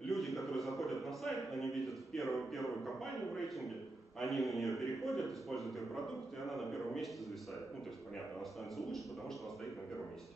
Люди, которые заходят на сайт, они видят первую, первую компанию в рейтинге, они на нее переходят, используют ее продукт, и она на первом месте зависает. Ну, то есть, понятно, она становится лучше, потому что она стоит на первом месте.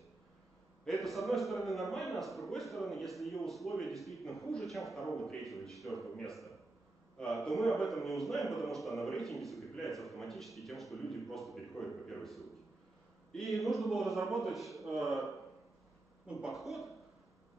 Это, с одной стороны, нормально, а с другой стороны, если ее условия действительно хуже, чем второго, третьего четвертого места, а, то мы об этом не узнаем, потому что она в рейтинге закрепляется автоматически тем, что люди просто переходят по первой ссылке. И нужно было разработать э, ну, подход,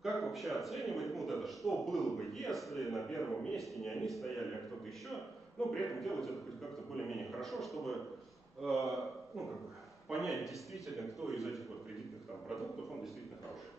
как вообще оценивать ну, вот это, что было бы, если на первом месте не они стояли, а кто-то еще, но при этом делать это хоть как-то более-менее хорошо, чтобы э, ну, как бы, понять действительно, кто из этих вот кредитных там, продуктов, он действительно хороший.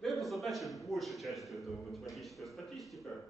Эта задача большей частью это математическая статистика,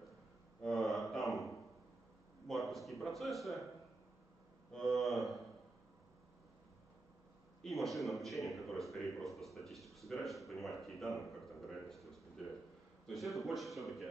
Э, там марковские процессы э, и машинное обучение, которое скорее просто статистику собирать, чтобы понимать, какие данные, как. То есть это больше все-таки.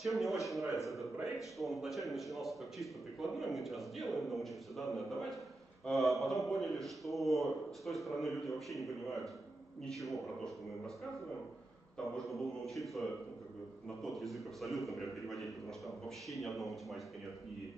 Чем мне очень нравится этот проект, что он вначале начинался как чисто прикладной, мы сейчас делаем, научимся данные отдавать, а потом поняли, что с той стороны люди вообще не понимают ничего про то, что мы им рассказываем. Там можно было научиться ну, как бы, на тот язык абсолютно прям переводить, потому что там вообще ни одного математика нет. И,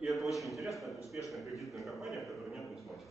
и это очень интересно, это успешная кредитная компания, в которой нет математики.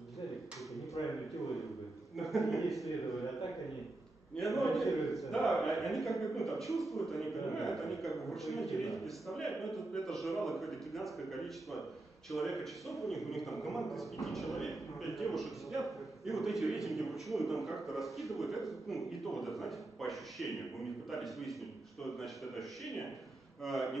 Взяли какую-то неправильную теорию бы. И исследовали, а так они Не, ну, они-. Да, они как бы ну, там чувствуют, они понимают, Да. они как бы вручную эти рейтинги составляют, но это, это сжирало какое-то гигантское количество человека часов у них, у них там команда из пяти человек, пять девушек сидят, и вот эти рейтинги вручную там как-то раскидывают, это, ну, и то вот это, знаете, по ощущениям. Мы у них пытались выяснить, что значит это ощущение, э, не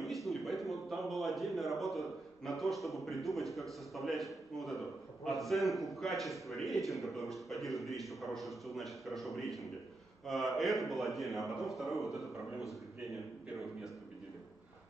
выяснили, поэтому там была отдельная работа на то, чтобы придумать, как составлять ну, вот эту оценку качества рейтинга, потому что поддерживать речь, что хорошее, что значит хорошо в рейтинге. А, Это было отдельно, а потом второе, вот эта проблема закрепления первых мест победили.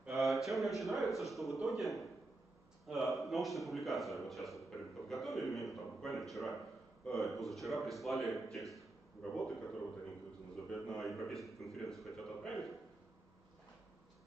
А, Чем мне очень нравится, что в итоге а, научная публикация, вот сейчас вот подготовили, мне там буквально вчера э, позавчера прислали текст работы, который вот они на европейскую конференцию хотят отправить.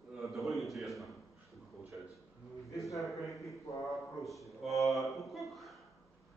Э, довольно интересно, штука получается. Ну, здесь, наверное, коллектив попроще. А, ну как?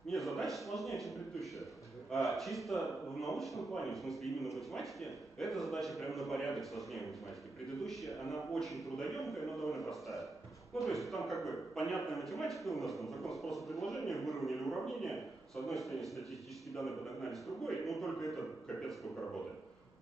Не, задача сложнее, чем предыдущая. А, чисто в научном плане, в смысле именно в математике, эта задача прям на порядок сложнее математики. Предыдущая, она очень трудоемкая, но довольно простая. Ну, то есть там как бы понятная математика у нас, там закон спроса предложения, выровняли уравнение, с одной стороны статистические данные подогнали, с другой, ну только это капец сколько работы.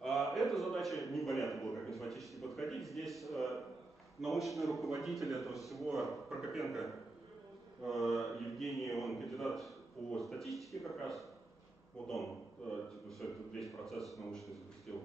А эта задача непонятно было, как математически подходить. Здесь э, научный руководитель этого всего, Прокопенко э, Евгений, он кандидат по статистике как раз. Вот он, э, типа, все это, весь процесс научный запустил.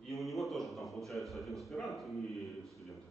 И у него тоже там получается один аспирант и студент.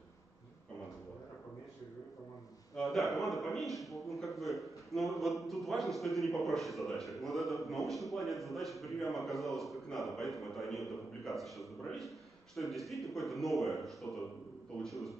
Команда была. Наверное, поменьше игры команды. А, да, команда поменьше, ну как бы, ну вот тут важно, что это не попроще задача. Вот это в научном плане эта задача прямо оказалась как надо, поэтому это они до публикации сейчас добрались, что это действительно какое-то новое что-то получилось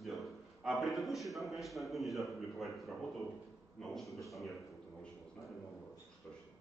сделать. А предыдущие там, конечно, ну, нельзя публиковать работу научную, потому что там нет знания нового, уж точно.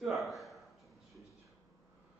Так?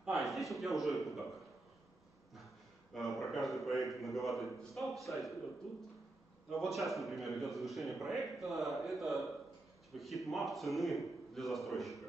А, здесь вот я уже, ну как, э, про каждый проект многовато стал писать. Вот тут, ну, вот сейчас, например, идет завершение проекта, это типа heatmap цены для застройщика.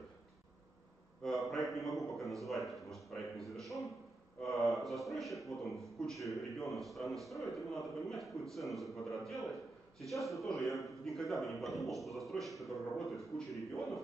Э, проект не могу пока называть, потому что проект не завершен. Э, застройщик, вот он в куче регионов страны строит, ему надо понимать, какую цену за квадрат делать. Сейчас это тоже, я никогда бы не подумал, что застройщик, который работает в куче регионов,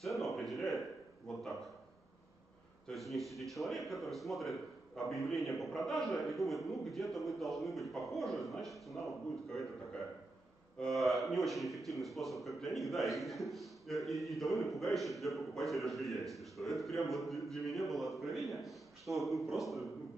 цену определяет вот так. То есть у них сидит человек, который смотрит объявление по продаже и думает, ну где-то вы должны быть похожи, значит цена будет какая-то такая. Э, не очень эффективный способ, как для них, да, и, и, и довольно пугающий для покупателя жилья, если что. Это прям вот для, меня было откровение, что ну, просто ну,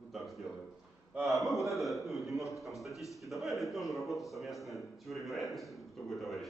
вот так сделаем. А, мы вот это ну, немножко там статистики добавили, тоже работа совместная теория вероятности, другой товарищ,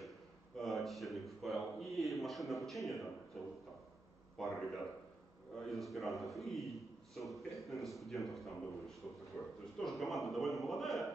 Тесельников Павел, и машинное обучение, там, целых там, пара ребят э, из аспирантов, и целых пять, наверное, студентов там было, что-то такое. То есть тоже команда довольно молодая.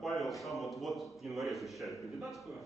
Павел сам вот, вот в январе защищает кандидатскую,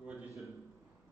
руководитель.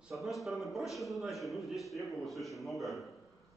С одной стороны, проще задача, но здесь требовалось очень много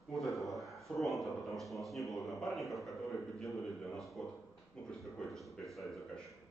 вот этого фронта, потому что у нас не было напарников, которые бы делали для нас код, ну, то есть какой-то, чтобы представить заказчику.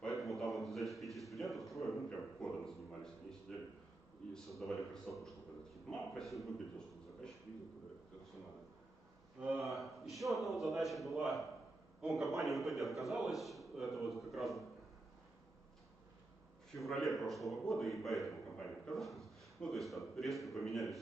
Поэтому там вот из этих пяти студентов трое, ну, прям кодом занимались, они сидели и создавали красоту, чтобы этот heatmap красиво выглядел, чтобы заказчик видел, куда это все надо. А, еще одна вот задача была, ну, компания в итоге отказалась, это вот как раз в феврале прошлого года, и поэтому компания отказалась. Ну, то есть там резко поменялись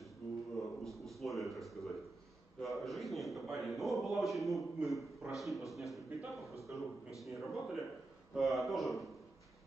условия, так сказать, жизни в компании. Но была очень, ну, мы прошли просто несколько этапов, расскажу, как мы с ней работали. Э, тоже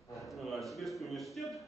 э, Сибирский университет,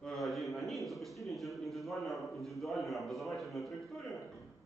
они запустили индивидуальную, индивидуальную образовательную траекторию.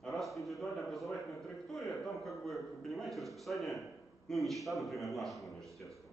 А раз индивидуальная образовательная траектория, там, как бы, понимаете, расписание, ну, не чита, например, нашего университетского.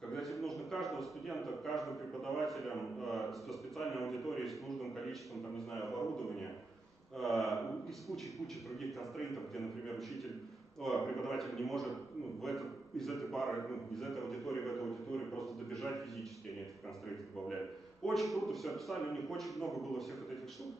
Когда тебе нужно каждого студента, каждым преподавателем э, со специальной аудиторией, с нужным количеством, там, не знаю, оборудования, э, из кучи-кучи других констрейнтов, где, например, учитель, э, преподаватель не может ну, в этот, из этой пары, ну, из этой аудитории в эту аудиторию просто добежать физически, они этих констрейнтов добавляют. Очень круто все описали, у них очень много было всех вот этих штук.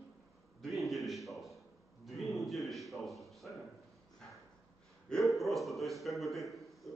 Две недели считалось. Две недели считалось расписание. И это просто, то есть как бы ты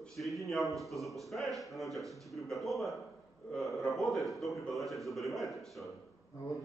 в середине августа запускаешь, она у тебя к сентябрю готова, э, работает, потом преподаватель заболевает и все. А вот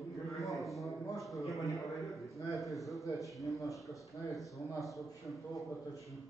мо- можно не подойдет на этой задаче немножко остановиться. У нас, в общем-то, опыт очень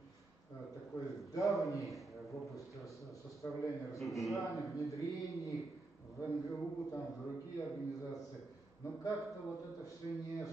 э, такой давний э, в области составления расписания, внедрений в НГУ, там, в другие организации. Но как-то вот это все не,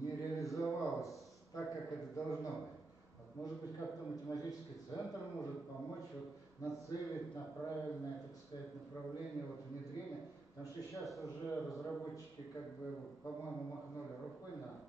не реализовалось так, как это должно быть. Вот, может быть, как-то математический центр может помочь вот, нацелить на правильное, так сказать, направление вот, внедрения. Потому что сейчас уже разработчики, как бы, по-моему, махнули рукой на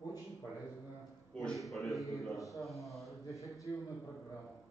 очень полезную Очень эту да. самую эффективную программу.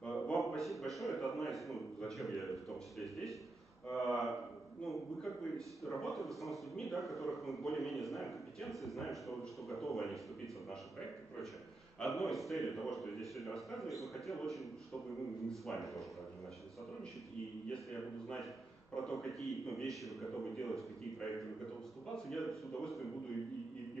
Э, Вам спасибо большое, это одна из, ну, зачем я в том числе здесь. Э, Ну, мы как бы работаем в основном с людьми, да, которых мы более-менее знаем компетенции, знаем, что, что готовы они вступиться в наши проекты и прочее. Одной из целей того, что я здесь сегодня рассказываю, я бы хотел очень, чтобы мы, мы с вами тоже также начали сотрудничать. И если я буду знать про то, какие ну, вещи вы готовы делать, в какие проекты вы готовы вступаться, я с удовольствием буду и, и,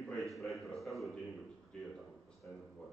и про эти проекты рассказывать где-нибудь, где я там постоянно бываю.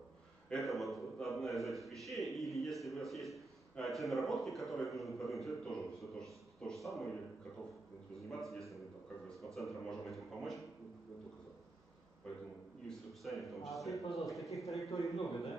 Это вот одна из этих вещей, или если у вас есть а, те наработки, которые нужно продвинуть, это тоже все то же, то же самое, я готов принципе, заниматься, если мы там, как бы с центром можем этим помочь, ну, я только за. Поэтому и с расписанием в том А числе. скажите, пожалуйста, таких траекторий много, да?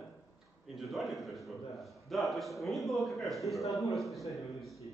Индивидуальных, то есть, вот. Да. Да, то есть у них было какая штука? Здесь-то одно расписание в университете,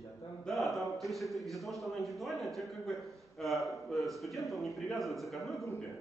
Да, там, то есть это из-за того, что она индивидуальная, тебе как бы э, э, студент, он не привязывается к одной группе,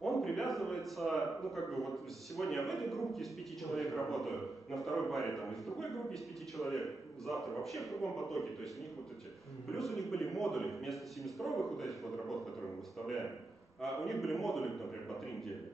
он привязывается, ну как бы вот сегодня я в этой группе из пяти человек работаю, на второй паре там из другой группы из пяти человек, завтра вообще в другом потоке, то есть у них вот эти, плюс у них были модули, вместо семестровых вот этих вот работ, которые мы выставляем, а у них были модули, например, по три недели.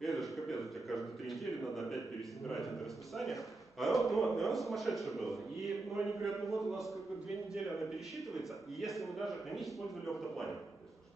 И это же капец, у тебя каждые три недели надо опять пересобирать это расписание. А он, ну, и он сумасшедший был. И ну, они говорят, ну вот у нас как бы две недели она пересчитывается, и если мы даже, они использовали оптопланер, если что.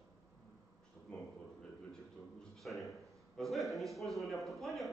Чтобы, ну, вот для, для тех, кто расписание знает, они использовали автопланер,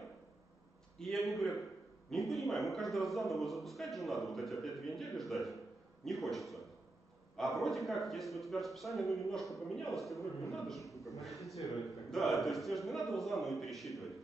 и они говорят, не понимаю, мы каждый раз заново запускать же надо, вот эти опять две недели ждать, не хочется. А вроде как, если у тебя расписание ну, немножко поменялось, тебе вроде не надо же. ну, как да, то есть тебе же не надо заново пересчитывать.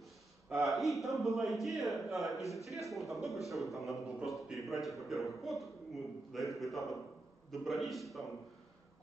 А, и там была идея а, из интересного, там много всего, там надо было просто перебрать, во-первых, код, мы до этого этапа добрались, там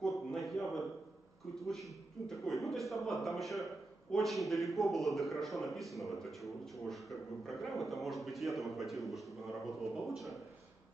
код на Java какой-то очень, ну такой, ну то есть там ладно, там еще очень далеко было до хорошо написанного, это чего, чего же как бы программы, там может быть и этого хватило бы, чтобы она работала получше.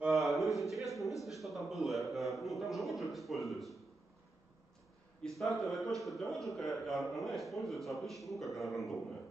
А, но из интересной мысли, что там было, а, ну там же Object используется. И стартовая точка для Object, а, она используется обычно, ну как она рандомная,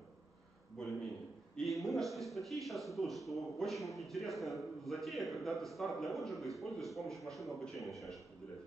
более-менее. И мы нашли статьи сейчас идут, что очень интересная затея, когда ты старт для Object используешь с помощью машинного обучения начинаешь определять.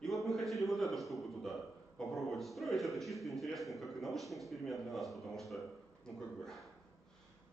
И вот мы хотели вот эту штуку туда попробовать строить. Это чисто интересный, как и научный эксперимент для нас, потому что, ну как бы,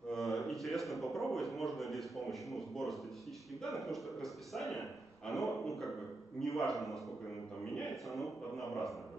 э, интересно попробовать, можно ли с помощью ну, сбора статистических данных, потому что расписание, оно, ну как бы, неважно, насколько оно там меняется, оно однообразное.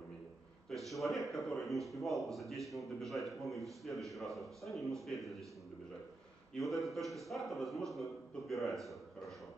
То есть человек, который не успевал за 10 минут добежать, он и в следующий раз в расписании не успеет за 10 минут добежать. И вот эта точка старта, возможно, подбирается хорошо.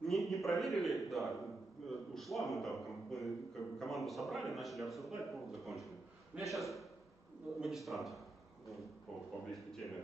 Не, не проверили, да, э, ушла, мы там ком- команду собрали, начали обсуждать, ну, закончили. У меня сейчас магистрант э, по, по близкой теме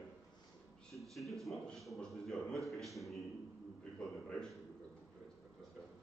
си- сидит, смотрит, что можно сделать. Но это, конечно, не прикладной проект, как бы про это так рассказывать.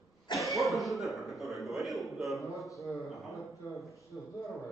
Вот РЖД, про который я говорил. да. Вот э, Ага. это все здорово.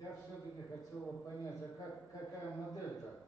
Я все-таки хотел бы понять, а как, какая модель-то?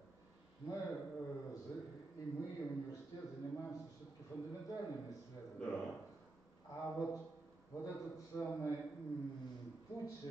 Мы, э, и мы, и университет занимаемся все-таки фундаментальными исследованиями. Да. А вот, вот этот самый м, путь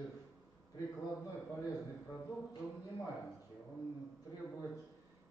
прикладной полезный продукт, он не маленький. Он требует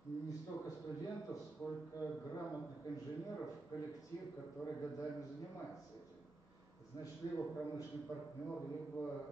не столько студентов, сколько грамотных инженеров, коллектив, который годами занимается. Значит, либо промышленный партнер, либо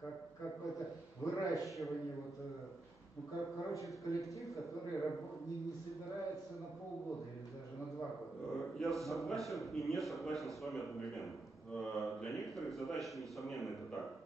как, какое-то выращивание вот, э, ну, как, короче, это коллектив, который не, не собирается на полгода или даже на два года. Э, Я согласен и не согласен с вами одновременно. Э, Для некоторых задач, несомненно, это так.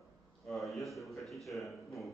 Если вы хотите, ну,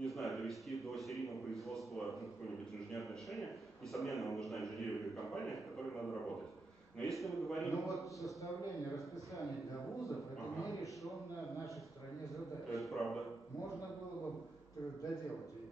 не знаю, довести до серийного производства ну, какое-нибудь инженерное решение, несомненно, вам нужна инженерная компания, в которой надо работать. Но если мы говорим... Ну вот составление расписания для вузов это Ага. не решенная в нашей стране задача. Это правда. Можно было бы э, доделать ее.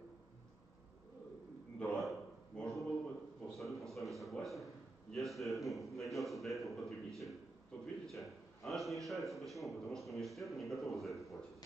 Да, можно было бы, абсолютно с вами согласен. Если ну, найдется для этого потребитель, тут видите, она же не решается почему? Потому что университеты не готовы за это платить.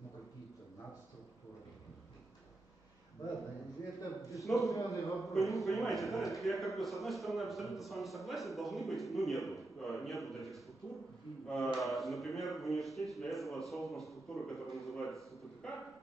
Ну какие-то надструктуры. Это Ну, дискуссионный вопрос. Понимаете, да, я как бы с одной стороны абсолютно с вами согласен, должны быть, ну нету, э, нет вот этих структур. Э, Например, в университете для этого создана структура, которая называется СТТК.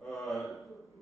Э,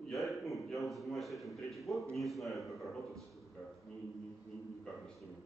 Я, ну, я вот занимаюсь этим третий год, не знаю, как работает СТТК, ни, ни, ни- никак мы с ними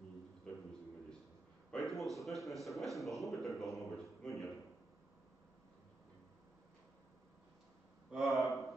ни, никогда не взаимодействуем. Поэтому, с одной стороны, согласен, должно быть, так должно быть, но нет.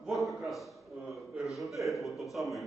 Вот как раз РЖД, это вот тот самый,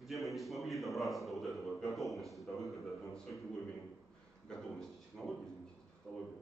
где мы не смогли добраться до вот этого готовности, до выхода на высокий уровень готовности технологий, извините, тавтологию.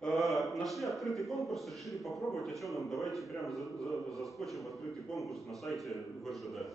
А, нашли открытый конкурс, решили попробовать, а что нам, давайте прямо за- за- заскочим в открытый конкурс на сайте в РЖД.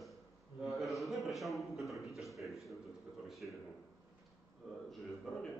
Э, РЖД, причем, который питерская, который э, дороги.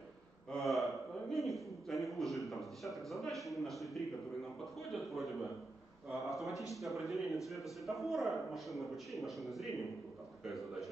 А, ну, они, они выложили там с десяток задач, мы нашли три, которые нам подходят вроде бы. А, автоматическое определение цвета светофора, машинное обучение, машинное зрение, вот там такая задача.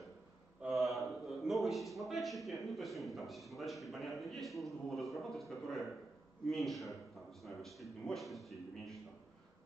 А, новые сейсмодатчики, ну то есть у них там сейсмодатчики, понятно, есть, нужно было разработать, которые меньше, там, не знаю, вычислительной мощности или меньше, там,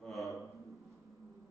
а,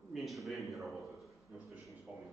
меньше времени работают. Я уж точно не вспомню.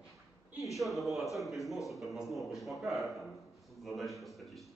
И еще одна была оценка износа тормозного башмака, там, задача по статистике.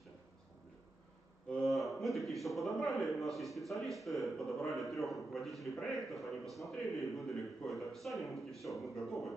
А, мы такие все подобрали, у нас есть специалисты, подобрали трех руководителей проектов, они посмотрели, выдали какое-то описание, мы такие, все, мы готовы.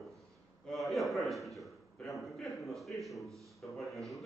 И отправились в Питер прямо конкретно на встречу с компанией ЖД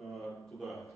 э, туда.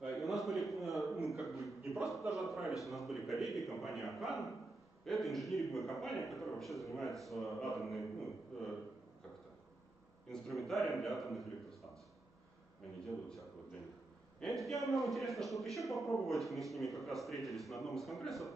Э, и у нас были, э, мы как бы не просто даже отправились, у нас были коллеги, компания Акан. Это инжиниринговая компания, которая вообще занимается атомной, ну, как-то, инструментарием для атомных электростанций. Они делают всякого такие, «А нам интересно что-то еще попробовать. Мы с ними как раз встретились на одном из конгрессов.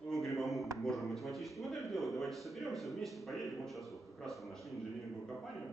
Мы говорим, а мы можем математическую модель делать, давайте соберемся вместе, поедем. Вот сейчас вот как раз мы нашли инжиниринговую компанию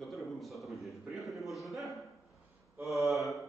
которой будем сотрудничать. Приехали в РЖД э,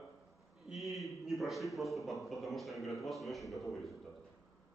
и не прошли просто по, потому, что они говорят, у вас не очень готовый результат.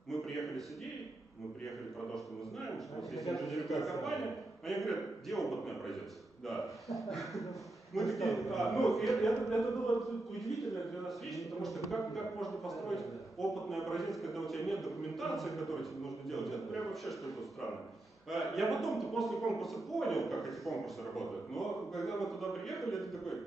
Мы приехали с идеей, мы приехали про то, что мы знаем, что у нас есть инженерная компания. Они говорят, где опытный образец? Да. Мы такие, а, ну, это, это было удивительная для нас вещь, потому что как, как можно построить опытный образец, когда у тебя нет документации, которую тебе нужно делать, это прям вообще что-то странное. А, я потом-то после конкурса понял, как эти конкурсы работают, но когда мы туда приехали, это такой,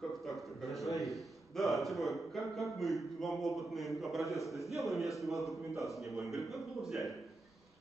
как так-то? Как же? Да, типа, как, как мы вам опытный образец это сделаем, если у вас документации не было? Он говорит, надо было взять.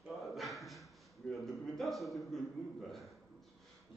А, документацию, ты такой, ну да.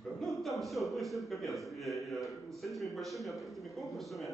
Ну там все, то есть это капец. И, и, с этими большими открытыми конкурсами,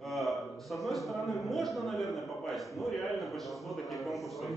а, с одной стороны, можно, наверное, попасть, но реально большинство таких конкурсов не...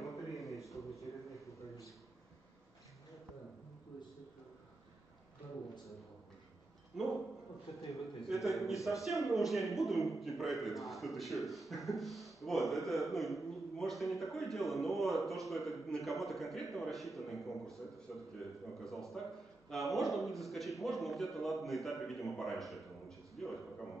Ну, вот это, вот это не совсем, ну уж я не буду не про это, это что-то еще. Вот, это, ну, может и не такое дело, но то, что это на кого-то конкретного рассчитанный конкурс, это все-таки оказалось так. А можно них заскочить, можно, но где-то надо на этапе, видимо, пораньше это научиться делать, пока мы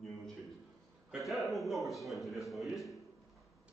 не, научились. Хотя, ну, много всего интересного есть.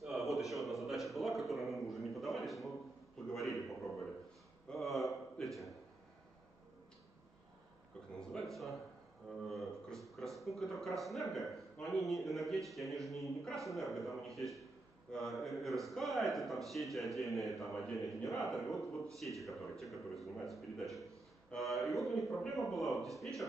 А, вот еще одна задача была, которую мы уже не подавались, но поговорили, попробовали. А, эти, называется, э, крас, ну, это Красэнерго, но они не энергетики, они же не, не Красэнерго, там у них есть РСК, это там сети отдельные, там отдельные генераторы, вот, вот сети, которые, те, которые занимаются передачей. Э, и вот у них проблема была, вот диспетчер,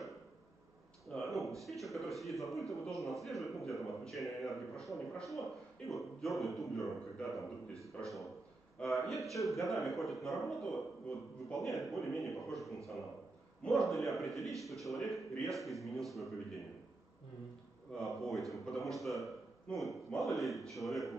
э, ну, диспетчер, который сидит за пультом, должен отслеживать, ну, где там отключение энергии прошло, не прошло, и вот дернуть тумблером, когда там вдруг если прошло. Э, и этот человек годами ходит на работу, вот, выполняет более-менее похожий функционал. Можно ли определить, что человек резко изменил свое поведение mm-hmm. по этим? Потому что, ну, мало ли человеку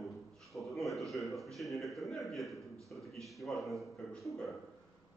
что-то, ну, это же отключение электроэнергии, это стратегически важная как бы, штука.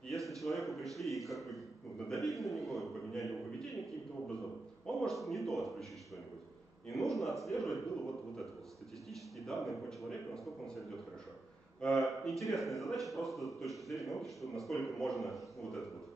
И если человеку пришли и как бы ну, надавили на него, поменяли его поведение каким-то образом, он может не то отключить что-нибудь. И нужно отслеживать было вот, вот это вот статистические данные по человеку, насколько он себя ведет хорошо. Э, интересная задача просто с точки зрения науки, что насколько можно ну, вот это вот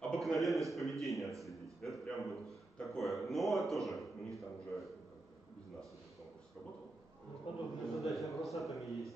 обыкновенность поведения отследить. Это прям вот такое. Но тоже у них там уже ну, без нас этот конкурс работал. Ну, подобная задача в Росатоме есть.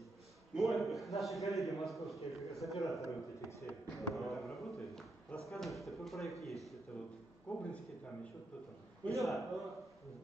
Ну, Наши коллеги московские, как раз операторы вот этих всех, которые там работают, рассказывают, что такой проект есть. Это вот Кобринский, там еще кто-то. Ну, я,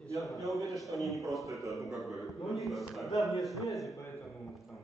я, я уверен, что они не просто это, ну как бы... Ну, у них давние связи, поэтому там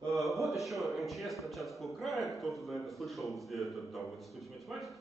Э, вот еще МЧС Камчатского края, кто-то, наверное, слышал, где это там в Институте математики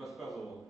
рассказывал.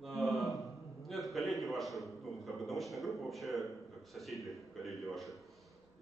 Э, это коллеги ваши, ну, как бы научная группа вообще, соседи, коллеги ваши.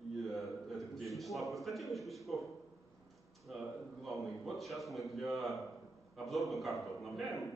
И, э, это где Вячеслав Константинович Гусяков, главный. Вот сейчас мы для обзорную карту обновляем.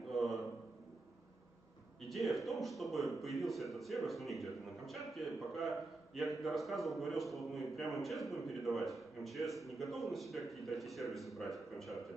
Идея в том, чтобы появился этот сервис, ну не где-то на Камчатке, пока я когда рассказывал, говорил, что вот мы прямо МЧС будем передавать. МЧС не готов на себя какие-то IT-сервисы брать в Камчатке.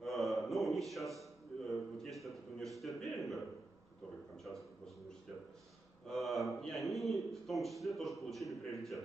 Но у них сейчас э, вот есть этот университет Беринга, который Камчатский госуниверситет, а, и они в том числе тоже получили приоритет.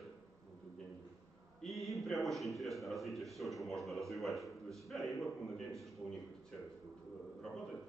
И им прям очень интересно развитие всего, что можно развивать для себя, и вот мы надеемся, что у них этот сервис будет э, работать.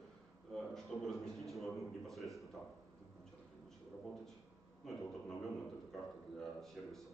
А, чтобы разместить его ну, непосредственно там. Сейчас начал работать. Ну, это вот обновленная вот эта карта для сервиса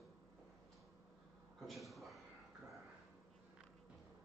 Камчатского края.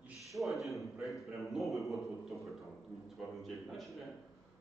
Еще один проект, прям новый, вот, вот только там пару недель начали.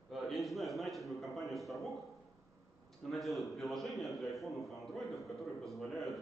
Э, Я не знаю, знаете ли вы компанию Starbucks? Она делает приложения для айфонов и андроидов, которые позволяют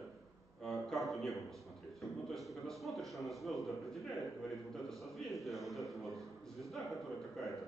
э, карту неба посмотреть. Ну, то есть, ты когда смотришь, она звезды определяет, говорит, вот это созвездие, вот это вот звезда, которая такая-то.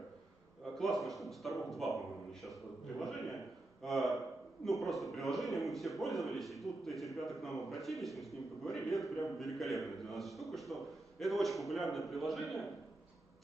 Э, Классная штука, Starbucks 2, по-моему, сейчас приложение. Э, Ну, просто приложение, мы все пользовались, и тут эти ребята к нам обратились, мы с ними поговорили, и это прям великолепная для нас штука, что это очень популярное приложение.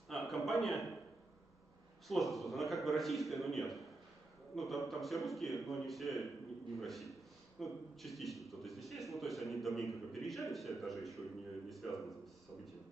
А, компания, сложно сказать, она как бы российская, но нет. Ну, там, там все русские, но не все не, не в России. Ну, частично кто-то здесь есть, ну, то есть они давненько переезжали, все это же еще не, не связано с событиями.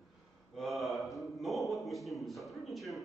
А, но вот мы с ним сотрудничаем,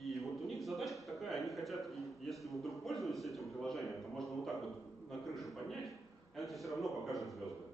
и вот у них задачка такая, они хотят, если вы вдруг пользуетесь этим приложением, то можно вот так вот на крышу поднять, и оно тебе все равно покажет звезды.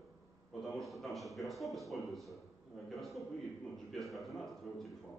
Потому что там сейчас гироскоп используется, э, гироскоп и ну, GPS-координаты твоего телефона.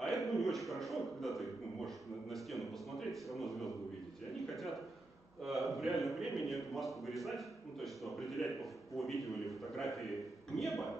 А это ну, не очень хорошо, когда ты ну, можешь на, на стену посмотреть, все равно звезды увидеть. И они хотят э, в реальном времени эту маску вырезать, ну то есть определять по, по видео или фотографии небо,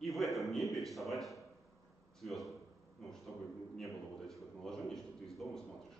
и в этом небе рисовать звезды. Ну, чтобы не было вот этих вот наложений, что ты из дома смотришь.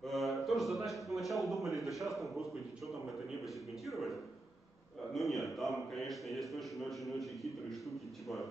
Э, тоже задачка поначалу думали, да сейчас там, господи, что там это небо сегментировать. Э, ну нет, там, конечно, есть очень-очень-очень хитрые штуки, типа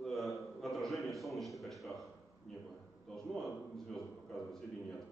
э, отражение в солнечных очках неба. Должно звезды показывать или нет.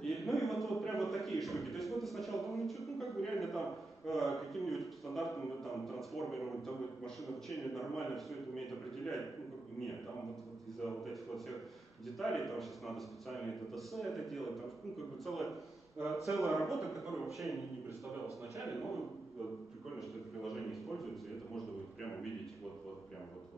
И, ну и вот, вот прям вот такие штуки. То есть вот ты сначала думал, ну, что, ну как бы реально там э, каким-нибудь стандартным э, там трансформером, там машина обучения нормально все это умеет определять. Ну как бы нет, там вот, вот из-за вот этих вот всех деталей, там сейчас надо специальные датасеты делать, там ну как бы целая, э, целая работа, которая вообще не, не представлялась вначале, но вот, прикольно, что это приложение используется, и это можно будет прямо увидеть вот, вот прям вот,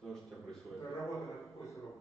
что у тебя происходит. Работа на какой срок?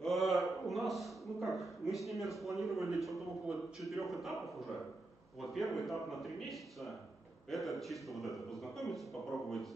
Э, У нас, ну как, мы с ними распланировали что-то около четырех этапов уже. Вот первый этап на три месяца, это чисто вот это, познакомиться, попробовать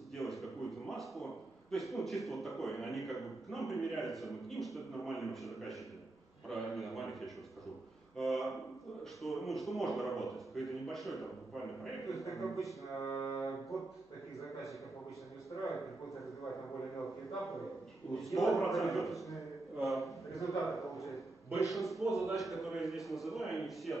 сделать какую-то маску. То есть, ну, чисто вот такое, они как бы к нам примеряются, мы к ним, что это нормальные вообще заказчики. Про ненормальных я еще расскажу. Э, Что, ну, что можно работать, какой-то небольшой там буквально проект. То есть, как обычно, э, код таких заказчиков обычно не устраивает, приходится разбивать на более мелкие этапы. Ну, и сто делать процентов. промежуточные Э, результаты получать. Большинство задач, которые я здесь называю, они все,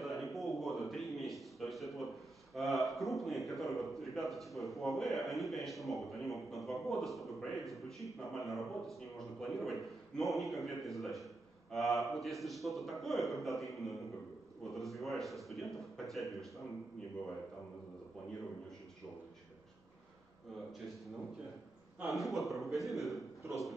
да, не полгода, три месяца. То есть это вот э, крупные, которые вот ребята типа Huawei, они, конечно, могут. Они могут на два года с тобой проект заключить, нормально работать, с ним можно планировать, но у них конкретные задачи. А вот если что-то такое, когда ты именно ну, как вот, развиваешься студентов, подтягиваешь, там не бывает, там за планирование очень тяжелая вещь, конечно. Э, части науки. А, ну вот про магазины, просто,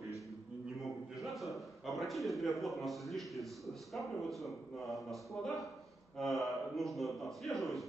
конечно, не могут держаться. Обратились, говорят, вот у нас излишки скапливаются на, на складах, э, нужно отслеживать.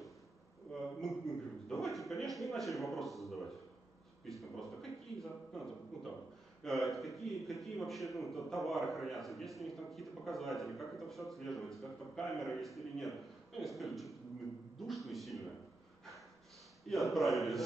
Э, мы, мы говорим, давайте, конечно, и начали вопросы задавать. Списком просто, какие, ну, ну, там, э, какие, какие вообще ну, товары хранятся, есть ли у них там какие-то показатели, как это все отслеживается, как там камера есть или нет. Они сказали, что-то душно сильно. И отправились.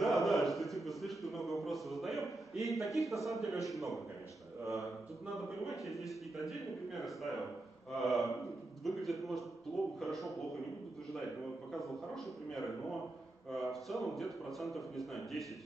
Да, да, что типа слишком много вопросов задаем. И таких на самом деле очень много, конечно. Э, Тут надо понимать, я здесь какие-то отдельные примеры ставил. Э, Выглядит, может, плохо, хорошо, плохо, не буду утверждать, но показывал хорошие примеры, но э, в целом где-то процентов, не знаю, 10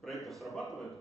проектов срабатывает,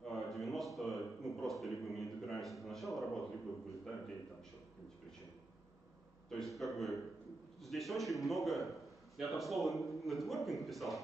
э, 90, ну просто либо мы не добираемся до начала работы, либо вылетаем где-нибудь там еще по какой-нибудь причине. То есть, как бы, здесь очень много, я там слово нетворкинг писал,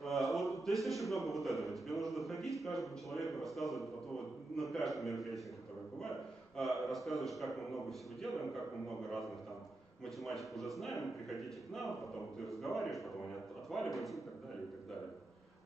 а, вот здесь очень много вот этого. Тебе нужно ходить, каждому человеку рассказывать про то, на каждом мероприятии, которое бывает, а, рассказываешь, как мы много всего делаем, как мы много разных там математик уже знаем, приходите к нам, потом ты разговариваешь, потом они от- отваливаются и так далее, и так далее.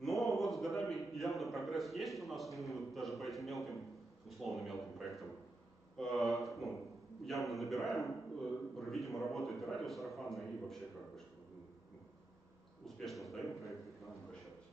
Но вот с годами явно прогресс есть у нас, мы вот даже по этим мелким, условно мелким проектам, э, ну, явно набираем, э, видимо, работает и радиосарафанно, и вообще как бы, успешно сдаем проект к нам обращаются.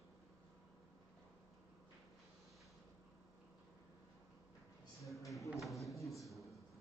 Если я пойду, зарядился вот этот.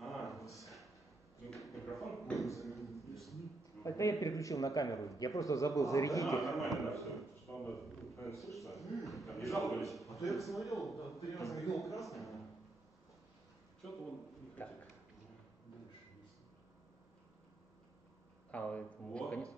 А, ну, микрофон? Тогда я переключил на камеру. Я просто забыл а, зарядить. Да, нормально, да, все. Что он ну, слышится? Там не жаловались. А то я посмотрел, да, ты раз вел красный? Что-то он не хотел. Так. Дальше. А, вот. конец?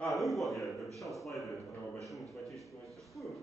А, ну и вот, я обещал слайды про большую математическую мастерскую.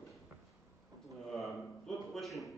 Э, Вот очень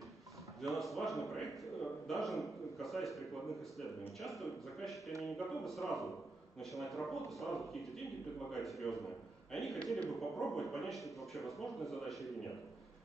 для нас важный проект, э, даже касаясь прикладных исследований. Часто заказчики, они не готовы сразу начинать работу, сразу какие-то деньги предлагать серьезные. Они хотели бы попробовать понять, что это вообще возможная задача или нет.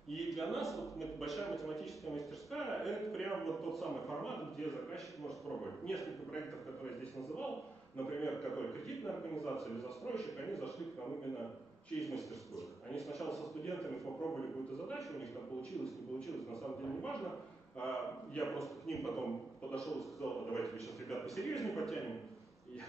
И для нас вот большая математическая мастерская это прям вот тот самый формат, где заказчик может пробовать. Несколько проектов, которые я здесь называл, например, которые кредитная организация или застройщик, они зашли к нам именно через мастерскую. Они сначала со студентами попробовали какую-то задачу, у них там получилось, не получилось, на самом деле не важно. А, Я просто к ним потом подошел и сказал, а давайте мы сейчас ребят посерьезнее потянем.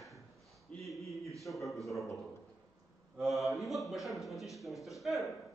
И, и, и, все как бы заработало. А, И вот большая математическая мастерская,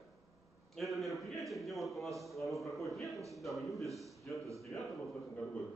это мероприятие, где вот у нас оно проходит летом всегда, в июле, где-то с 9 вот в этом году,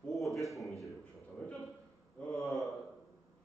по две с половиной недели, в общем-то, оно идет.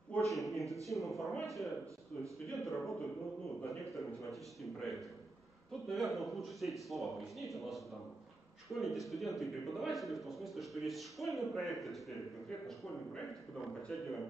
Очень интенсивном формате ст- студенты работают ну, ну, над некоторыми математическими проектами. Тут, наверное, вот лучше все эти слова пояснить. У нас там школьники, студенты и преподаватели, в том смысле, что есть школьные проекты, теперь конкретно школьные проекты, куда мы подтягиваем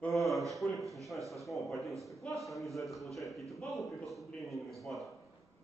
э, школьников, начиная с 8 по 11 класс, они за это получают какие-то баллы при поступлении на МИСМАТ,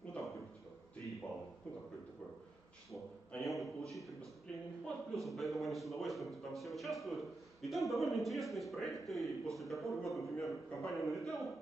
ну там какие-то типа, 3 балла, ну там какое-то такое число. Они могут получить при поступлении на МИСМАТ плюсом, поэтому они с удовольствием там все участвуют. И там довольно интересные есть проекты, после которых, вот, например, компания Navitel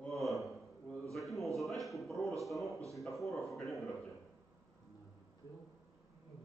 э, закинула задачку про расстановку светофоров в Академгородке.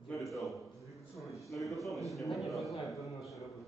Navitel. Навигационная система. Навигационная система, Они да. же знают, там наши работают.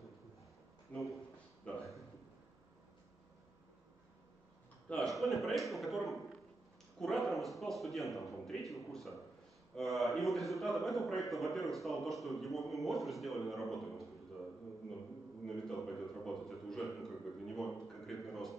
Ну, да. Да, школьный проект, на котором куратором выступал студент, там, третьего курса. Э, И вот результатом этого проекта, во-первых, стало то, что его ну, ему офер сделали на работу, да, ну, на Витал пойдет работать, это уже, ну, как бы для него конкретный рост.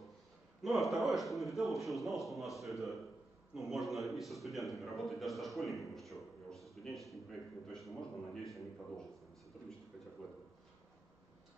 Ну, а второе, что на Витал вообще узнал, что у нас все это, ну, можно и со студентами работать, даже со школьниками, уж что, я уже со студенческими проектами точно можно, надеюсь, они продолжат с нами сотрудничество хотя бы в этом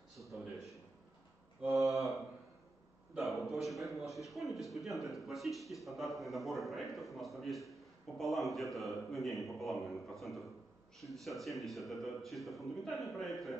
составляющей. Э, Да, вот вообще поэтому у нас есть школьники, студенты, это классические стандартные наборы проектов. У нас там есть пополам где-то, ну не, не пополам, наверное, процентов 60-70 это чисто фундаментальные проекты,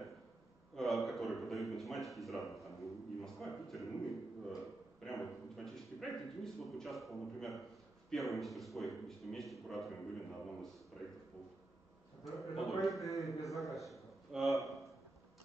которые подают математики из разных, там и Москва, и Питер, и мы, э, прям вот математические проекты. Денис вот участвовал, например, в первой мастерской, то есть вместе кураторами были на одном из проектов по Это, проекты без заказчика. Э,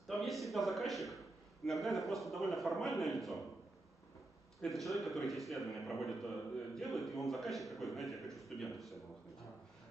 Там есть всегда заказчик, иногда это просто довольно формальное лицо. Это человек, который эти исследования проводит, э, делает, и он заказчик такой, знаете, я хочу студентов все новых найти.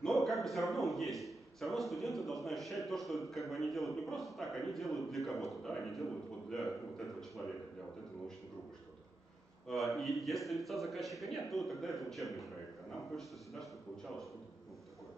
Но как бы все равно он есть. Все равно студенты должны ощущать то, что как бы они делают не просто так, они делают для кого-то, да, они делают вот для вот этого человека, для вот этой научной группы что-то. Э, И если лица заказчика нет, то тогда это учебный проект. А нам хочется всегда, чтобы получалось что-то ну, такое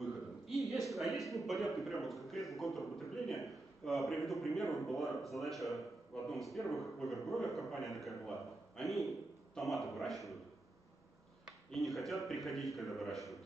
выходом. И есть, а есть ну, понятный прям вот конкретный контур употребления. Э, Приведу пример, вот была задача в одном из первых, Овергровер компания такая была. Они томаты выращивают и не хотят приходить, когда выращивают.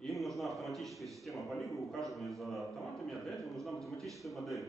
Им нужна автоматическая система полива, ухаживания за томатами, а для этого нужна математическая модель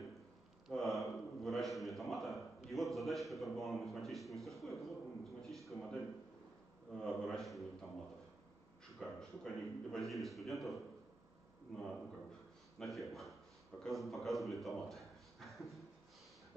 э, выращивания томата. И вот задача, которая была на математической мастерской, это вот математическая модель э, выращивания томатов. Шикарная штука. Они возили студентов на, ну, как бы, на ферму, показывали, показывали томаты.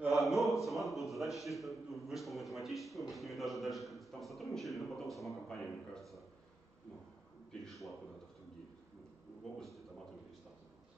А, Но сама вот задача чисто вышла математическую, мы с ними даже дальше там сотрудничали, но потом сама компания, мне кажется, ну, перешла куда-то в другие ну, в области томатами перестала заниматься.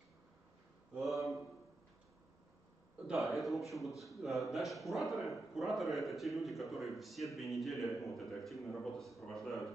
А, Да, это, в общем, вот э, дальше кураторы. Кураторы это те люди, которые все две недели ну, вот этой активной работы сопровождают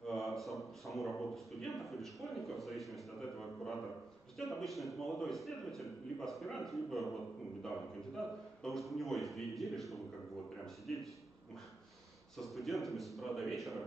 э, сам- саму работу студентов или школьников, в зависимости от этого куратор. Студент обычно это молодой исследователь, либо аспирант, либо вот, ну, недавний кандидат, потому что у него есть две недели, чтобы как бы вот прям сидеть со студентами с утра до вечера.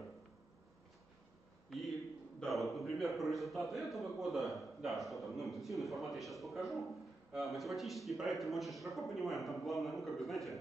И да, вот, например, про результаты этого года, да, что там, ну, интенсивный формат я сейчас покажу. А, Математические проекты мы очень широко понимаем, там главное, ну, как бы, знаете,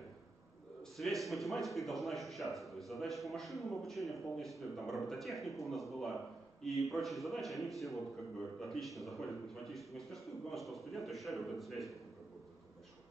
э, связь с математикой должна ощущаться. То есть задачи по машинному обучению вполне себе, там робототехника у нас была, и прочие задачи, они все вот как бы отлично заходят в математическую мастерскую, главное, чтобы студенты ощущали вот эту связь как бы, большую.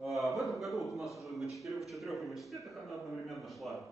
А, В этом году вот у нас уже на четырех, в четырех университетах она одновременно шла.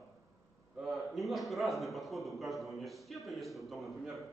А, Немножко разные подходы у каждого университета. Если там, например,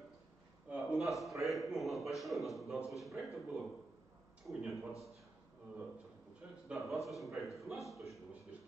у нас проект, ну у нас большой, у нас там 28 проектов было, ой, нет, 20, э, там получается. Да, 28 проектов у нас, точно в Новосибирске.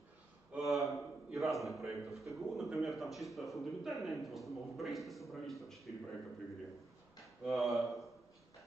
Э, И разных проектов в ТГУ, например, там чисто фундаментальные, они в основном алгебраисты собрались, там 4 проекта провели. Э,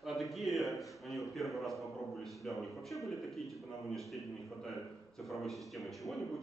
Адыгея, они вот первый раз попробовали себя, у них вообще были такие, типа нам в университете не хватает цифровой системы чего-нибудь,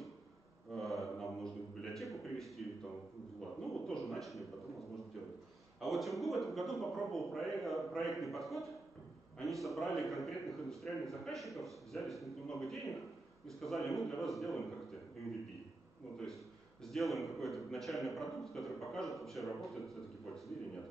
нам нужно библиотеку привести, там, вот. ну вот тоже начали, потом возможно делать. А вот ТМГУ в этом году попробовал проект, проектный подход, они собрали конкретных индустриальных заказчиков, взяли с них немного денег и сказали, мы для вас сделаем как-то MVP. Ну, то есть сделаем какой-то начальный продукт, который покажет, вообще работает эта гипотеза или нет.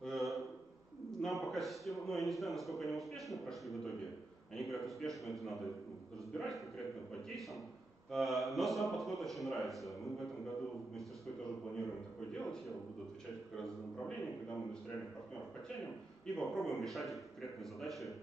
Э, Нам пока система, ну я не знаю, насколько они успешно прошли в итоге. Они говорят, успешно это надо ну, разбирать конкретно по кейсам. Э, Но сам подход очень нравится. Мы в этом году в мастерской тоже планируем такое делать. Я буду отвечать как раз за направление, когда мы индустриальных партнеров подтянем и попробуем решать их конкретные задачи,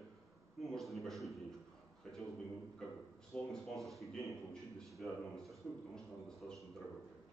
ну, может, за небольшую денежку. Хотелось бы, ну, как бы, условных спонсорских денег получить для себя одну мастерскую, потому что она достаточно дорогой проект.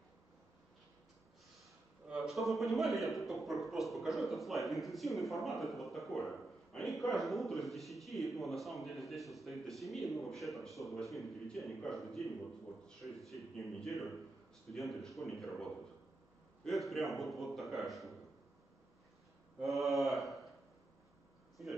Э, Чтобы вы понимали, я тут просто покажу этот слайд. Интенсивный формат это вот такое. Они каждое утро с 10, ну на самом деле здесь вот стоит до 7, ну вообще там часов до 8 до 9, они каждый день, вот, вот 6-7 дней в неделю студенты или школьники работают. И это прям вот, вот такая штука. Э, Я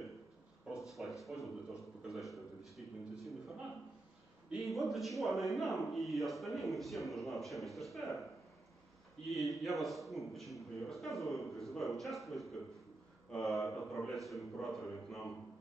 просто слайд использовал для того, чтобы показать, что это действительно интенсивный формат. И вот для чего она и нам, и остальным, и всем нужна вообще мастерская. И я вас, ну, почему-то рассказываю, призываю участвовать, отправлять своими кураторами к нам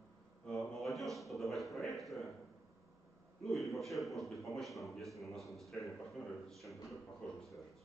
э, молодежь, подавать проекты, ну или вообще, может быть, помочь нам, если у нас индустриальные партнеры с чем-то похожим свяжутся.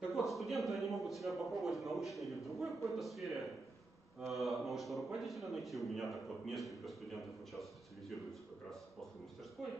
Так вот, студенты, они могут себя попробовать в научной или в другой какой-то сфере э, научного руководителя найти. У меня так вот несколько студентов вот сейчас специализируются как раз после мастерской.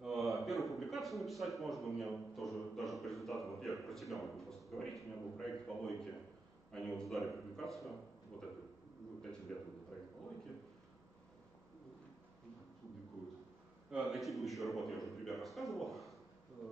Э, Первую публикацию написать можно, у меня тоже даже по результатам, вот я про себя могу просто говорить, у меня был проект по логике, они вот сдали публикацию, вот, это, этим летом был проект по логике, публикуют. Э, Найти будущую работу я уже примерно рассказывал. Э,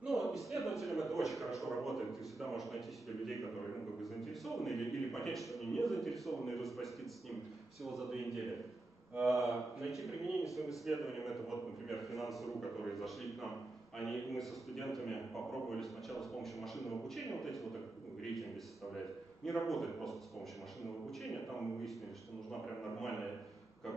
Ну, исследователям это очень хорошо работает, ты всегда можешь найти себе людей, которые ну, как бы заинтересованы, или, или понять, что они не заинтересованы, и распроститься с ним всего за две недели. А, Найти применение своим исследованиям, это вот, например, финансы.ру, которые зашли к нам, они, мы со студентами попробовали сначала с помощью машинного обучения вот эти вот ну, рейтинги составлять. Не работает просто с помощью машинного обучения, там мы выяснили, что нужна прям нормальная как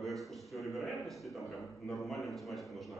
бы экскурс в теорию вероятности, там прям нормальная математика нужна.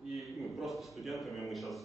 И ну, просто студентами мы сейчас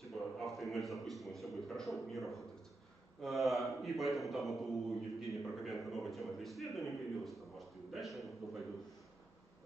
типа автоML запустим, и все будет хорошо, не работает. И поэтому там вот у Евгения Прокопенко новая тема для исследований появилась, там, может, и дальше туда пойдут.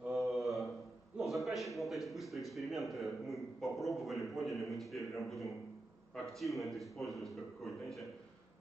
А, Ну, заказчик, вот эти быстрые эксперименты мы попробовали, поняли, мы теперь прям будем активно это использовать как какой-то, знаете,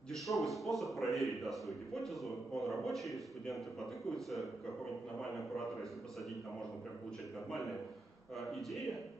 дешевый способ проверить да, свою гипотезу. Он рабочий, студенты потыкаются, какого-нибудь нормального куратора, если посадить, там можно прям получать нормальные э, идеи.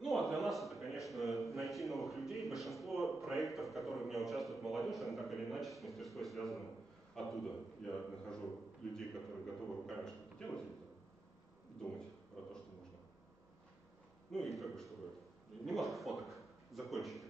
Ну, а для нас это, конечно, найти новых людей. Большинство проектов, в которых у меня участвует молодежь, они так или иначе с мастерской связаны оттуда. Я нахожу людей, которые готовы руками что-то делать и думать про то, что нужно. Ну и как бы, чтобы немножко фоток закончить,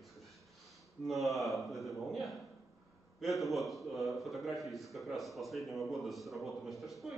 на этой волне. Это вот э, фотографии с, как раз с последнего года с работы мастерской.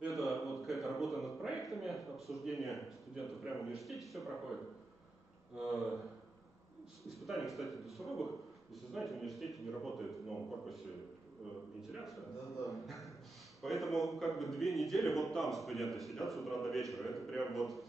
Это вот какая-то работа над проектами, обсуждение студентов прямо в университете все проходит. Э, Испытания, кстати, для суровых. Если знаете, в университете не работает в новом корпусе э, вентиляция. Да-да. Поэтому как бы две недели вот там студенты сидят с утра до вечера. Это прям вот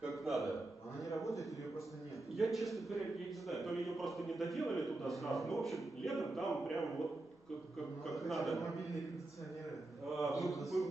как надо. Она не работает или ее просто нет? Я, честно говоря, я не знаю, то ли ее просто не доделали туда сразу, ну, в общем, летом там прям вот как, как, Ну, как это надо. Мобильные кондиционеры. А, мы-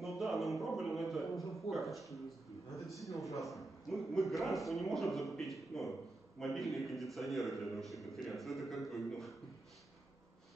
ну да, но мы пробовали, но это уже форточки везде. Ну, Это действительно ужасно. мы, мы грант, мы не можем закупить ну, мобильные кондиционеры для научной конференции. Это как бы, ну,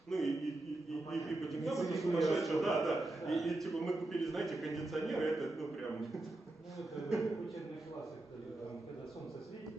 ну и, и, и, и, Ну, и, и по деньгам это сумасшедшее, да, да. И, и типа мы купили, знаете, кондиционеры, это ну прям Ну вот э, в учебных классах, когда, там, когда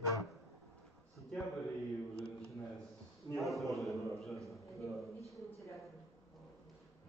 светит, сентябрь и уже начиная с Невозможно, да. ужасно. Да. Личный.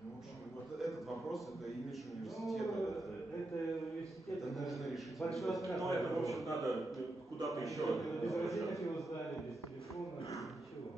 Ну, в общем, вот этот вопрос, это имидж Ну, университета. это, это университет, это нужно решить. большой отряд. Ну это, в общем, надо э, куда-то еще. Без розеток его сдали, без телефона, ничего.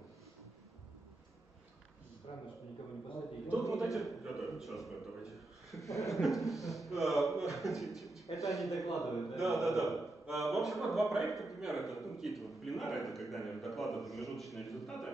Странно, что никого не посадили. Тут вот эти, да, да, сейчас, да, давайте. А, Это они докладывают, Да, да, да. В общем, вот два проекта, например, это ну, какие-то вот пленары, это когда они докладывают промежуточные результаты.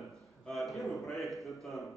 А, Первый проект это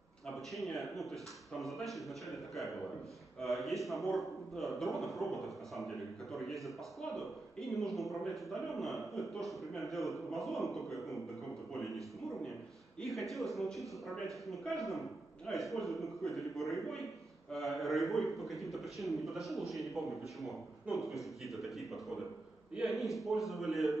обучение, ну то есть там задача изначально такая была. А, Есть набор дронов, роботов на самом деле, которые ездят по складу, и ими нужно управлять удаленно. Ну, это то, что, например, делает Amazon, только ну, на каком-то более низком уровне. И хотелось научиться управлять не каждым, а использовать ну, какой-то либо роевой, а, роевой по каким-то причинам не подошел, уже я не помню почему. Ну, в смысле, какие-то такие подходы. И они использовали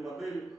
модель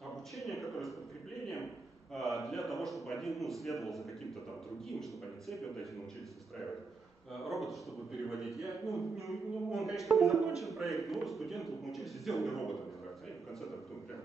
обучения, которая с подкреплением, а, для того, чтобы один ну, следовал за каким-то там другим, чтобы они цепи вот эти научились выстраивать. А, Робота, чтобы переводить. Я, ну, ну, он, конечно, не закончен проект, но студенты научились и сделали робота, нравится. Они в конце так, ну, прям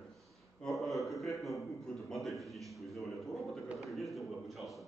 а, конкретно ну, какую-то модель физическую сделали этого робота, который ездил и обучался.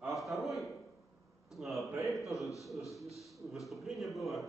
А второй проект тоже с- с- с- выступление было,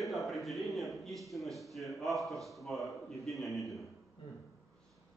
это определение истинности авторства Евгения Онегина. М.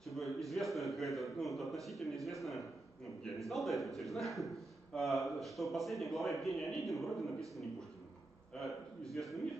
Типа известная какая-то, ну, относительно известная, ну, я не знал до этого, теперь знаю, а, что последняя глава Евгения Онегина вроде написана не Пушкиным. А, известный миф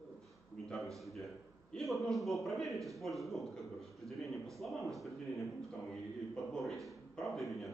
э, в гуманитарной среде. И вот нужно было проверить, используя, ну, вот как бы распределение по словам, распределение букв там и, и подбор этих, правда или нет.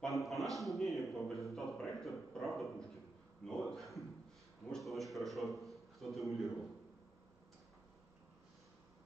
По, по нашему мнению, по результату проекта, правда Пушкин. Но, может, он очень хорошо кто-то эмулировал.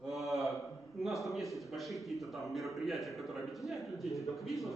А, У нас там есть эти большие какие-то там мероприятия, которые объединяют людей, типа квизов.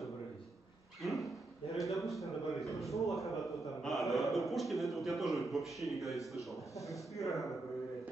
Я говорю, допустим, разобрались. То Шолохова, то там. А, да, ну Пушкин, это вот я тоже вообще никогда не слышал. Шекспира надо проверять.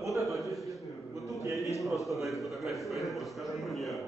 Вот это, вот тут я есть просто на этой фотографии, поэтому расскажу про нее.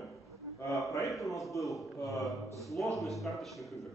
А, Проект у нас был а, «Сложность карточных игр».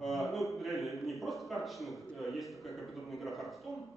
Ну, реально, не просто карточных, есть такая компьютерная игра Hearthstone.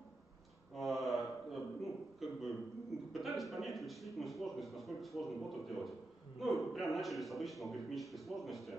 А, э, Ну, как бы м, пытались понять вычислительную сложность, насколько сложно ботов делать. Ну, прям начали с обычной алгоритмической сложности,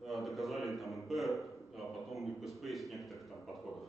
э, доказали там НП, а потом и PSpace некоторых там подходов.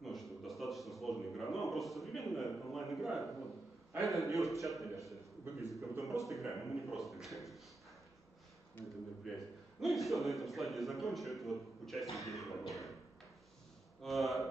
Ну, что достаточно сложная игра. Ну, она просто современная онлайн-игра. вот. А это ее распечатанная версия. Выглядит как будто мы просто играем, но мы не просто играем. На этом мероприятии. Ну и все, на этом слайде я закончу. Это вот участники этого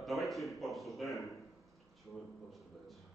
Давайте пообсуждаем, чего обсуждается.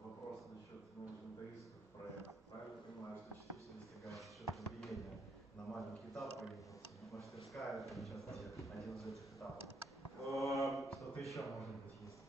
Вопрос насчет менеджмента рисков проекта. Правильно понимаю, что частично достигается за счет разделения на маленькие этапы, и вот мастерская, это в частности, один из этих этапов. Э, Что-то еще может быть есть.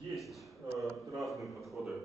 Есть э, разные подходы.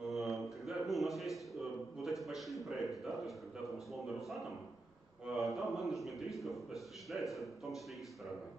Э, когда, ну, у нас есть э, вот эти большие проекты, да, то есть когда там условно Русатом, э, там менеджмент рисков осуществляется в том числе их стороны.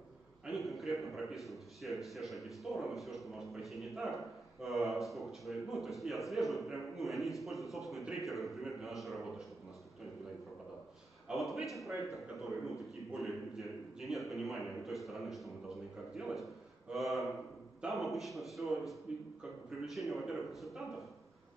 Они конкретно прописывают все, все шаги в сторону, все, что может пойти не так, э, сколько человек, ну, то есть и отслеживают, прям, ну, они используют собственные трекеры, например, для нашей работы, чтобы у нас никто никуда не пропадал. А вот в этих проектах, которые, ну, такие более, где, где нет понимания у той стороны, что мы должны и как делать, э, там обычно все, как привлечение, во-первых, консультантов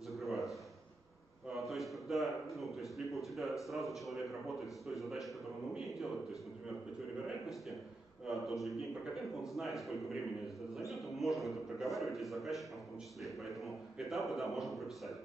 закрывается. А, то есть, когда, ну, то есть, либо у тебя сразу человек работает с той задачей, которую он умеет делать, то есть, например, по теории вероятности, тот же Евгений Прокопенко, он знает, сколько времени это займет, мы можем это проговаривать и с заказчиком в том числе, поэтому этапы, да, можем прописать.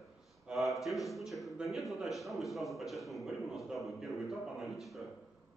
А в тех же случаях, когда нет задач, там мы сразу по-честному говорим, у нас, да, будет первый этап, аналитика,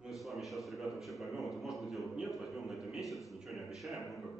мы с вами сейчас, ребята, вообще поймем, это можно делать, нет, возьмем на это месяц, ничего не обещаем, ну, как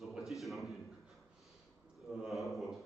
заплатите нам денег. А, Вот.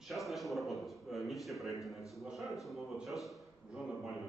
Сейчас начал работать. Э, Не все проекты на это соглашаются, но вот сейчас уже нормально.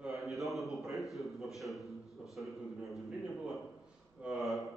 Э, Недавно был проект, э, вообще абсолютно для меня удивление было. Э,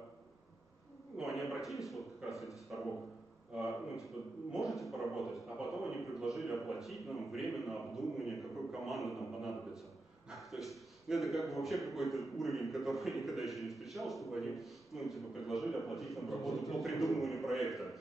Ну, они обратились, вот как раз эти Starbucks, а, ну, типа, можете поработать, а потом они предложили оплатить нам время на обдумывание, какой команды нам понадобится. То есть это как бы вообще какой-то уровень, который я никогда еще не встречал, чтобы они, ну, типа, предложили оплатить нам работу по придумыванию проекта.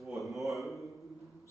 Вот, но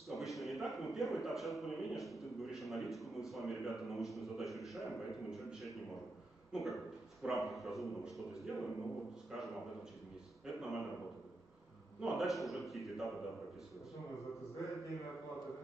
обычно не так. Ну, первый этап сейчас более-менее, что ты говоришь аналитику, мы с вами, ребята, научную задачу решаем, поэтому ничего обещать не можем. Ну, как бы в рамках разумного что-то сделаем, но вот скажем об этом через месяц. Это нормально работает. Ну, а дальше уже какие-то этапы, да, прописываются. Что у нас за отдельная оплата, да?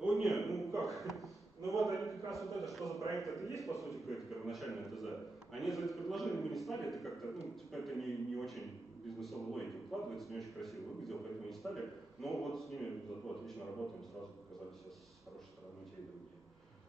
О, нет, ну как? Ну вот они как раз вот это, что за проект это есть, по сути, какое-то первоначальное ТЗ. Они за это предложили, мы не стали, это как-то, ну, типа, это не, не очень бизнесовой логики укладывается, не очень красиво выглядело, поэтому не стали. Но вот с ними зато отлично работаем, сразу показали себя с хорошей стороны те и другие.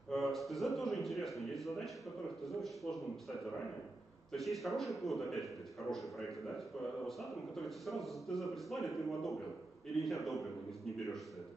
Э, С ТЗ тоже интересно, есть задачи, в которых ТЗ очень сложно написать заранее. То есть есть хорошие, ну, вот опять вот эти хорошие проекты, да, типа Росатом, которые тебе сразу за ТЗ прислали, ты его одобрил. Или не одобрил, не, не берешься за это.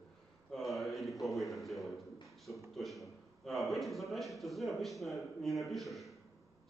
А, или Huawei так делает, все точно. А в этих задачах ТЗ обычно не напишешь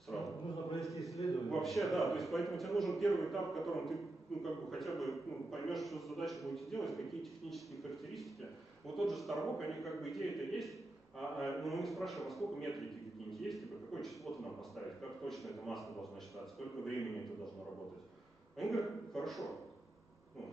сразу. Нужно провести исследование. Вообще, да, то есть поэтому тебе нужен первый этап, в котором ты ну, как бы хотя бы ну, поймешь, что за задачу будете делать, какие технические характеристики. Вот тот же Starbuck, они как бы идея-то есть, а, а, ну, мы спрашиваем, а сколько метрики какие-нибудь есть, типа, какое число-то нам поставить, как точно эта масса должна считаться, сколько времени это должно работать. Они говорят, хорошо. Ну,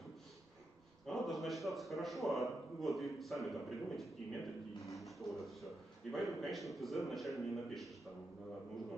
она должна считаться хорошо, а вот и сами там придумайте, какие метрики и что вот это все. И поэтому, конечно, ТЗ вначале не напишешь, там э, нужно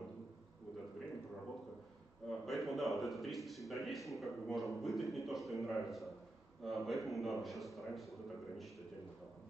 вот это время, проработка. Э, Поэтому, да, вот это 300 всегда есть, мы как бы можем выдать не то, что им нравится. Э, Поэтому, да, мы сейчас стараемся вот это ограничить отдельным этапом.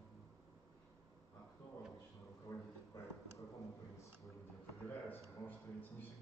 А кто обычно руководитель проекта? По какому принципу люди определяются? Потому что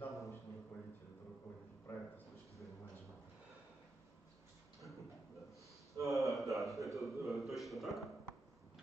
всегда научный руководитель это руководитель проекта с точки зрения менеджмента. Э, Да, это э, точно так.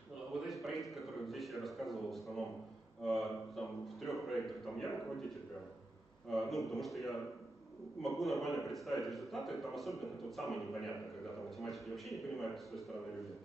Э, Вот эти проекты, которые здесь я рассказывал в основном, э, там в трех проектах там я руководитель прям. Э, Ну, потому что я могу нормально представить результаты, там особенно это вот самое непонятное, когда там математики вообще не понимают с той стороны люди.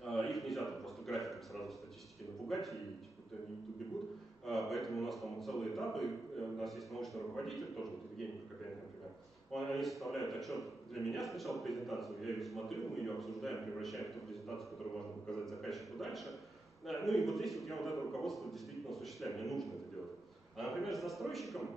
Э, Их нельзя там просто графиком сразу статистики напугать и типа они убегут. Э, Поэтому у нас там целые этапы, Э, у нас есть научный руководитель, тоже вот Евгений Прокопенко, например. Он, они составляют отчет для меня сначала презентацию, я ее смотрю, мы ее обсуждаем, превращаем в ту презентацию, которую можно показать заказчику дальше. Э, Ну и вот здесь вот я вот это руководство действительно осуществляю, мне нужно это делать. А, например, с застройщиком,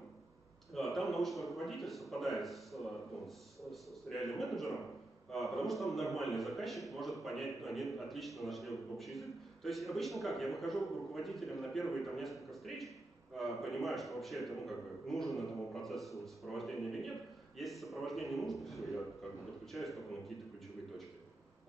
э, там научный руководитель совпадает с, ну, с- с- с реальным менеджером, а, потому что там нормальный заказчик может понять, ну, они отлично нашли общий язык. То есть обычно как, я выхожу руководителем на первые там несколько встреч, а, понимаю, что вообще это ну, как бы, нужен этому процессу сопровождения или нет. Если сопровождение нужно, все, я как бы подключаюсь только на какие-то ключевые точки.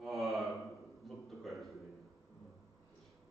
А, вот такая разделение.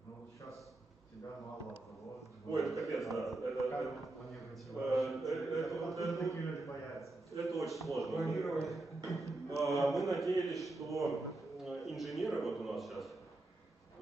Ну, сейчас тебя мало одного. Ой, это капец, да. Это, это- планируете э, это это- это очень сложно. А, Мы надеялись, что э, инженеры вот у нас сейчас,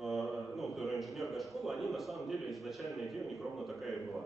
ну, тоже инженерная школа, они на самом деле изначальная идея у них ровно такая и была.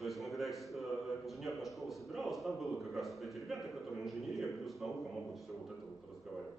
То есть когда э, инженерная школа собиралась, там было как раз вот эти ребята, которые инженерия плюс наука могут все вот это вот разговаривать.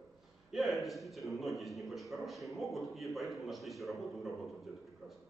И э, действительно, многие из них очень хорошие могут, и поэтому нашли себе работу и работают где-то прекрасно.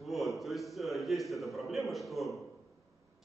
Вот, то есть э, есть эта проблема, что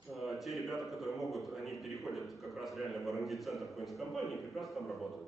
э, те ребята, которые могут, они переходят как раз реально в R&D центр какой-нибудь компании и прекрасно там работают.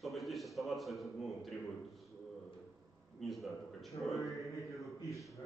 Чтобы здесь оставаться, это ну, требует, э, не знаю пока Ну, чего. вы имеете в виду ПИШ, да?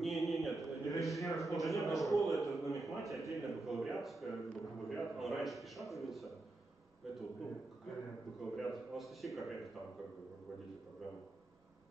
Не, не, нет, инженерная школа это на мехмате, отдельно бакалавриатская, бакалавриат, он раньше пиша появился. Это вот, ну, бакалавриат. Анастасия Карпенко там как бы руководитель программы.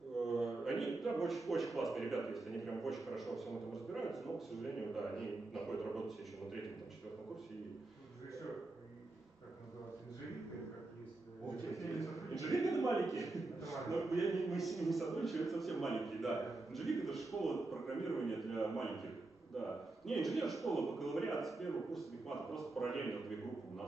Э, Они там очень, очень классные ребята есть, они прям очень хорошо во всем этом разбираются, но, к сожалению, да, они находят работу себе еще на третьем, там, четвертом курсе и Вот же еще, и, как называется, инжевик, или как есть? э, Вот, эффективный сотрудник. Инжевик это маленький. Это Но маленький. я не, мы с ним не сотрудничаем, это совсем маленький, да. Инжевик это школа программирования для маленьких. Да. Не, инженер школа, бакалавриат с первого курса мехмата, просто параллельно две группы у нас.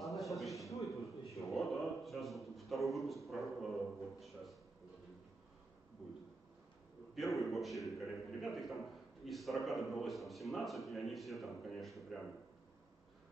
Она сейчас обычно. существует еще? Да, да, сейчас вот второй выпуск про, э, вот сейчас будет. Первый вообще великолепные ребята, их там из 40 добралось там 17, и они все там, конечно, прям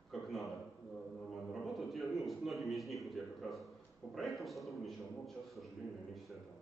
как надо э, нормально работают. Я, ну, с многими из них вот я как раз по проектам сотрудничал, но вот сейчас, к сожалению, они все там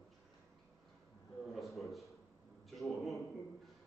расходятся. Тяжело. Ну,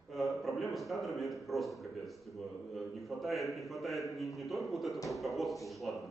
э, проблема с кадрами это просто капец. Типа, не хватает, не хватает не, не только вот этого руководства уж ладно,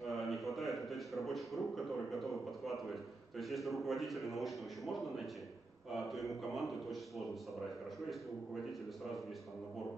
э, не хватает вот этих рабочих рук, которые готовы подхватывать. То есть если руководителя научного еще можно найти, то ему команду это очень сложно собрать. Хорошо, если у руководителя сразу есть там набор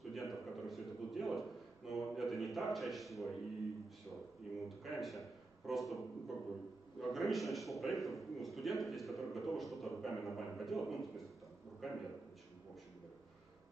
студентов, которые все это будут делать, но это не так чаще всего, и все, и мы утыкаемся. Просто ну, как бы, ограниченное число проектов, ну, студентов есть, которые готовы что-то руками нормально поделать, ну, в смысле, там, руками, я, общем, в общем говоря.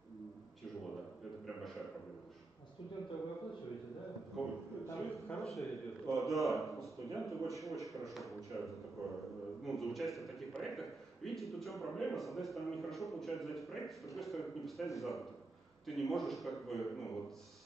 М, Тяжело, да, это прям большая проблема наша. А студентов вы оплачиваете, да? Кого? Там хорошая идет. А, Да, студенты очень-очень хорошо получают за такое, э, ну, за участие в таких проектах. Видите, тут в чем проблема? С одной стороны, они хорошо получают за эти проекты, с другой стороны, не постоянный заработок. Ты не можешь как бы, ну вот, с-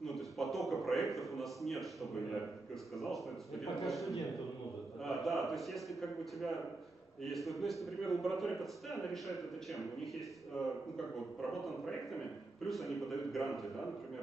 ну, то есть потока проектов у нас нет, чтобы я сказал, что это Это студент. пока студент он может. А, да, то есть если как бы у тебя есть, ну, если, например, лаборатория ПЦТ, она решает это чем? У них есть, э, ну, как бы, работа над проектами, плюс они подают гранты, да, например,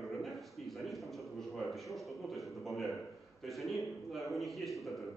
убирают, еще что-то, ну, то есть добавляют. То есть они, э, у них есть вот эта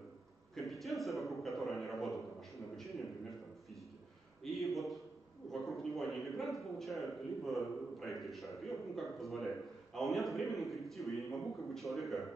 компетенция, вокруг которой они работают, там, машинное обучение, например, там, в физике. И вот вокруг него они или гранты получают, либо проекты решают. И ну, как позволяет. А у меня-то временные коррективы, я не могу как бы человека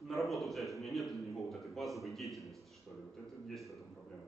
на работу взять, у меня нет для него вот этой базовой деятельности, что ли. Вот это есть в этом проблема.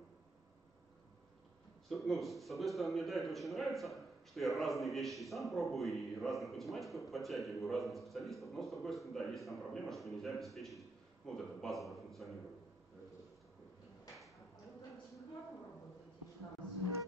С- Ну, с одной стороны, мне да, это очень нравится, что я разные вещи сам пробую, и разных математиков подтягиваю, разных специалистов, но с другой стороны, да, есть там проблема, что нельзя обеспечить ну, вот это базовое функционирование. Это.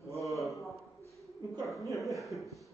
А А, Ну как, не,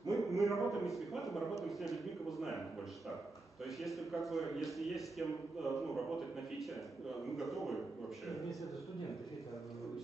мы, мы, работаем не с мехматом, мы работаем с теми людьми, кого знаем, больше так. То есть если как бы, если есть с кем э, ну, работать на фите, э, мы готовы вообще. Вместе это студенты, фита.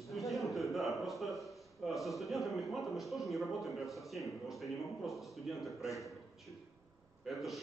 Студенты, да, просто э, со студентами мехмата мы же тоже не работаем прям со всеми, потому что я не могу просто студента к проекту подключить. Это ж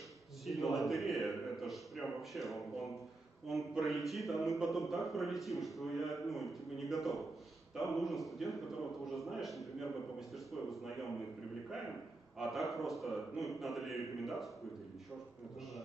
сильно лотерея, это ж прям вообще, он, он, он пролетит, а мы потом так пролетим, что я ну, типа не готов. Там нужен студент, которого ты уже знаешь, например, мы по мастерской узнаем, мы их привлекаем, а так просто, ну, надо ли рекомендацию какую-то или еще что-то. это ж-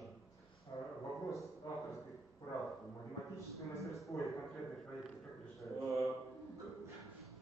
А, Вопрос авторских прав в математической мастерской в конкретных проектах как решается? Э,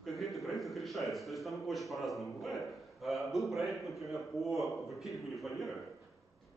в конкретных проектах решается. То есть там очень по-разному бывает. Э, Был проект, например, по выпиливанию фанеры.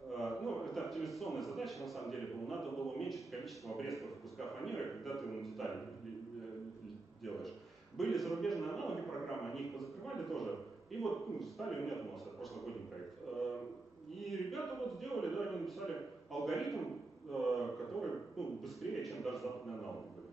Э, Ну, это оптимизационная задача, на самом деле, была. Надо было уменьшить количество обрезков куска фанеры, когда ты на детали ли- ли- ли- делаешь. Были зарубежные аналоги программы, они их позакрывали тоже. И вот ну, стали у меня там у нас прошлогодний проект. Э, И ребята вот сделали, да, они написали алгоритм, э, который ну, быстрее, чем даже западные аналоги были.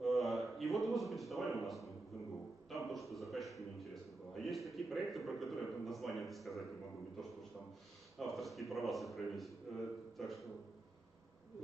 э, И вот его запатентовали у нас ну, в НГУ. Там то, что заказчику неинтересно было. А есть такие проекты, про которые я там название сказать не могу, не то, что уж там авторские права сохранить. Так что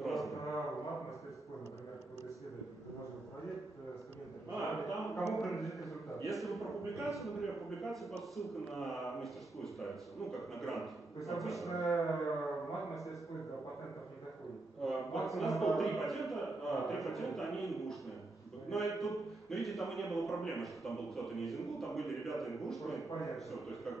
разные. А в мат-мастерской, например, какой-то исследователь предложил проект, студенты А, там- кому принадлежит результат. Если вы про публикацию, например, публикация под ссылка на мастерскую ставится, ну как на грант. То есть обычно э, в мат-мастерской до патентов не доходит. У нас было три патента, а, три патента, они ингушные. Но и тут, ну видите, там и не было проблемы, что там был кто-то не из ИНГУ, там были ребята ингушные. Понятно. Все, то есть как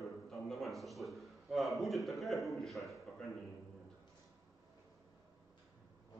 бы там нормально сошлось. А, будет такая, будем решать, пока не нет.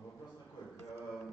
Вопрос такой, э,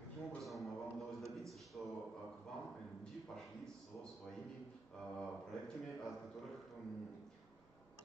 каким образом вам удалось добиться, что к вам люди пошли со своими э, проектами, от которых,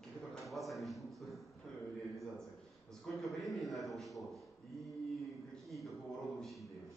для которых от вас они ждут э, реализации? Сколько времени на это ушло и какие, какого рода усилия?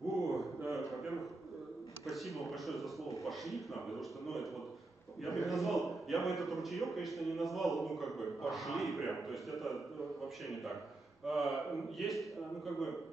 О, да, во-первых, э, спасибо большое за слово «пошли к нам», потому что, ну, это вот, я бы назвал, я бы этот ручеек, конечно, не назвал, ну, как бы, «пошли» прям, то есть это э, вообще не так. А, Есть, э, ну, как бы,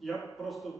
я просто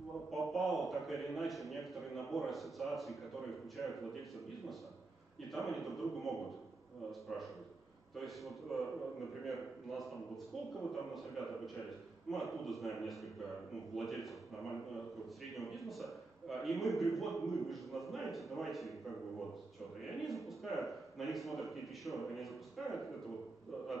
попал, так или иначе, в некоторый набор ассоциаций, которые включают владельцев бизнеса, и там они друг друга могут э, спрашивать. То есть, вот, э, э, например, у нас там вот Сколково, там у нас ребята обучались, мы оттуда знаем несколько ну, владельцев нормального такого среднего бизнеса, а, и мы говорим, вот мы, вы же нас знаете, давайте как бы вот что-то. И они запускают, на них смотрят какие-то еще, они запускают, это вот э,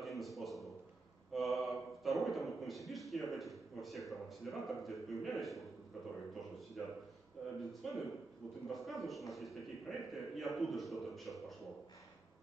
один из способов. Второй, там вот новосибирские, в этих, во всех там акселераторах, где появлялись, вот, которые тоже сидят э, бизнесмены, вот им рассказываешь, у нас есть такие проекты, и оттуда что-то сейчас пошло.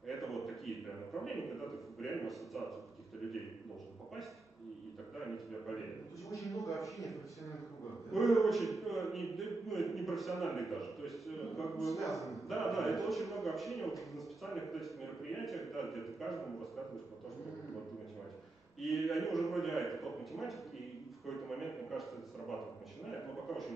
Это вот такие прям направления, когда ты в реальную ассоциацию каких-то людей должен попасть, и, и тогда они тебе поверят. То есть очень много общения в профессиональных кругах, да? Вы очень, э, не, ну, это не профессиональный даже, то есть э, как бы... Связаны. Да, да, это очень много общения вот на специальных вот этих мероприятиях, да, где ты каждому рассказываешь про то, что Мгм. вот ты математик. И они уже вроде, а, это тот математик, и в какой-то момент, мне кажется, это срабатывать начинает, но пока очень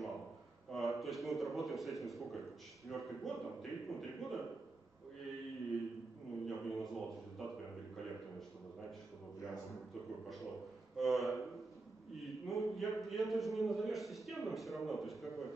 мало. А, то есть мы вот работаем с этим сколько, четвертый год, там, три, ну, три года, и ну, я бы не назвал эти результаты прям великолепными, чтобы, знаете, чтобы прям такое пошло. А, и, ну, я, я даже не назовешь системным все равно, то есть как бы,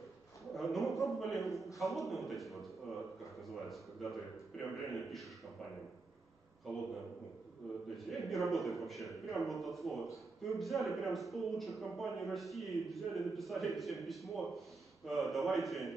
а, ну, мы пробовали холодные вот эти вот, как называется, когда ты прям реально пишешь компанию. Холодная, ну, э, эти, это не работает вообще, прям вот от слова. Мы взяли прям 100 лучших компаний России, взяли, написали всем письмо, э, давайте,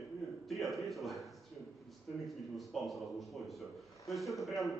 три ответила, остальных, видимо, спам сразу ушло и все. То есть это прям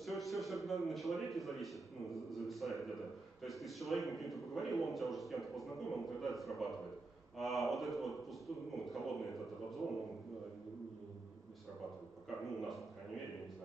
все, все, все на, человеке зависит, ну, за- зависает где-то. То есть ты с человеком каким-то поговорил, он тебя уже с кем-то познакомил, тогда это срабатывает. А вот это вот пустой, ну, холодный этот обзор, он э, не, не- не срабатывает. Пока, ну, у нас, по крайней мере, я не знаю.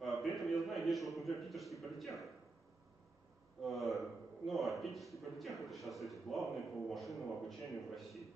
А, при этом я знаю, есть же вот, например, питерский политех. Э, ну, а питерский политех это сейчас эти главные по машинному обучению в России.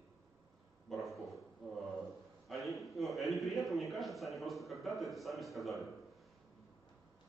Боровков. Э, они, ну, и они при этом, мне кажется, они просто когда-то это сами сказали.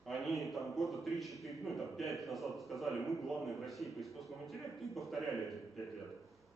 Они там года 3-4, ну там 5 назад сказали, мы главные в России по искусственному интеллекту, и повторяли эти 5 лет.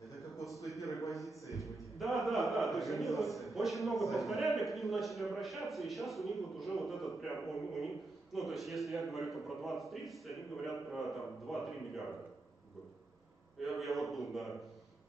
Это как вот с той первой позиции. Да, да, да, то есть они вот очень много повторяли, к ним начали обращаться, и сейчас у них вот уже вот этот прям, у, у них, ну то есть если я говорю там про 20-30, они говорят про там 2-3 миллиарда в год. Я, я вот был на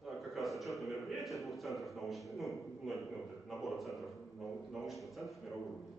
а, как раз отчетное мероприятие двух центров научных, ну, ну, это, набора центров, нау- научных центров мирового уровня.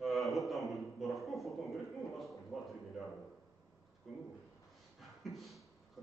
А, вот там был Боровков, вот он говорит, ну у нас там 2-3 миллиарда. Такой, ну,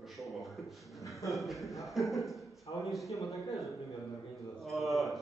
хорошо, мол. А у них схема такая же примерно организация, А?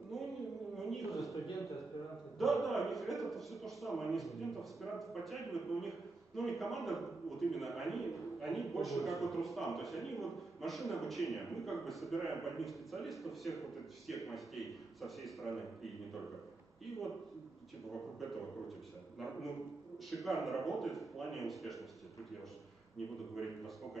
Ну, не- у них Тоже студенты, аспиранты? Да, да, у них это все то же самое. Они студентов, аспирантов подтягивают, но у них, ну, у них команда, вот именно, они, они больше как вот Рустам. То есть они вот машинное обучение. Мы как бы собираем под них специалистов всех вот всех мастей со всей страны и не только. И вот типа вокруг этого крутимся. Ну, шикарно работает в плане успешности. Тут я уж не буду говорить, насколько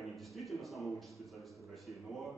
они действительно самые лучшие специалисты в России, но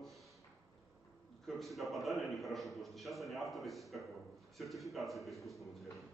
как себя подали они хорошо, потому что сейчас они авторы с- как его, сертификации по искусственному интеллекту.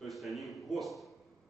То есть они ГОСТ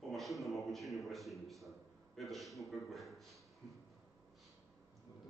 по машинному обучению в России написали. Это ж, ну, как бы, Это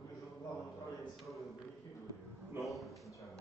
вы же в главном проекте сразу двойники были. Ну. Сначала.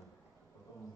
Потом.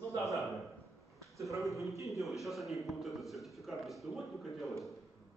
Ну да, да. цифровые двойники не делали, сейчас они будут этот сертификат беспилотника делать,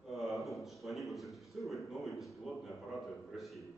ну, что они будут сертифицировать новые беспилотные аппараты в России.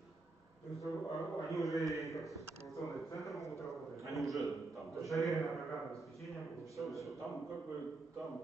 То есть а, они уже как информационный центр могут работать? Они уже там, То есть проверенное программное обеспечение будет? все, все, там как бы, там,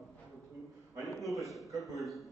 ну, они, ну, то есть, как бы,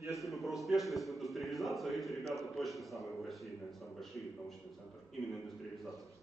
если мы про успешность индустриализации, эти ребята точно самые в России, наверное, самые большие научные центры, именно индустриализация,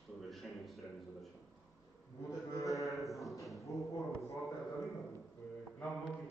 что решение индустриальной задачи. Вот э, был форум «Золотая долина», э, нам многие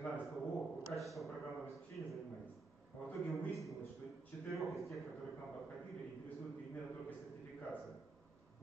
12 ООО качеством программного обеспечения занимались. А в итоге выяснилось, что четырех из тех, которые к нам подходили, интересует именно только сертификация.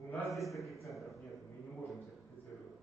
У нас здесь таких центров нет, мы не можем сертифицировать.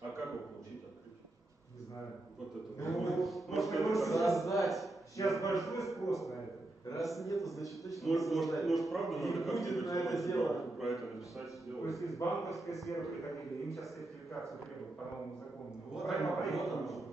А как его получить открыть? Не знаю. Вот это. Ну, может, это создать. Сейчас большой спрос на это. Раз нету, значит точно ну, может, не может, может, правда, надо как-то на это дело. про это написать, сделать. То есть из банковской сферы приходили, им сейчас сертификацию требуют по новому закону. Вот, Правильно, вот, вот оно.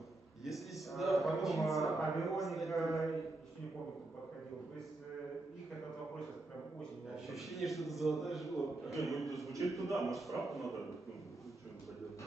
Если А, сюда Потом включиться, а, авионика, кстати, еще не помню, кто подходил. То есть э, их этот вопрос сейчас прям очень ощущение, что это золотая жила. Не, ну, звучит туда, может, справку надо, ну, что-нибудь поделать.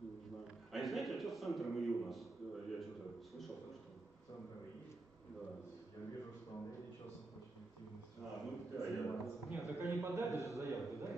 Не знаю. А не знаете, отец центр МИИ у нас, Э, я что-то слышал, так что. Центр есть. Да. Я вижу, что Андрей Нечесов очень активно А, ну, да, я-. Нет, так они подали же заявку, да?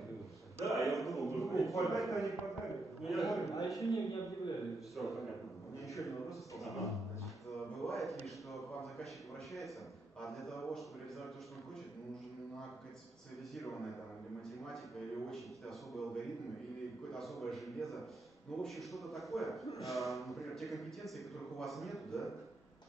Да, я думал, Ну, вдруг. подать-то они подали. Ну, я- А еще не, не объявляли. Все, понятно. У меня еще один вопрос остался. Ага. Значит, э, бывает ли, что к вам заказчик обращается, а для того, чтобы реализовать то, что он хочет, нужна какая-то специализированная там, или математика, или очень какие-то особые алгоритмы, или какое-то особое железо. Ну, в общем, что-то такое, а, например, те компетенции, которых у вас нет, да,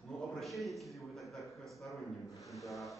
но обращаетесь ли вы тогда к сторонним каким-то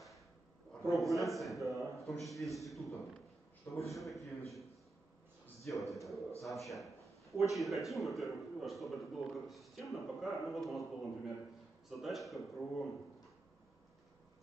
организациям, да. в том числе институтам, чтобы все-таки значит, сделать это сообща? Очень хотим, во-первых, ну, чтобы это было как-то системно, пока, ну вот у нас была, например, задачка про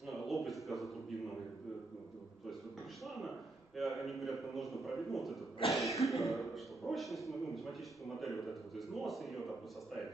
лопасть газотурбинного, э, ну, ну, то есть вот пришла она, э, они говорят, нам нужно проверить, ну вот это, проверить, э, что прочность, ну, математическую модель, вот это вот износ ее там составить,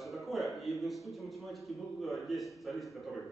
все такое. И в институте математики был, э, есть специалист, который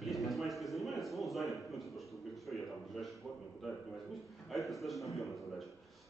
близко математикой занимается, он занят, ну типа, что говорит, все, я там в ближайший год никуда это не возьмусь, а это достаточно объемная задача.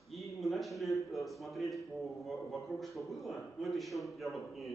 И мы начали э, смотреть по, во- вокруг, что было. Но это еще, я вот не,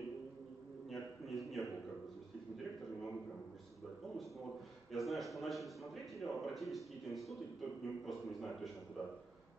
не, не, не был как бы заместителем директора, не могу прям рассуждать полностью, но вот я знаю, что начали смотреть ее, обратились какие-то институты, кто просто не знает точно куда.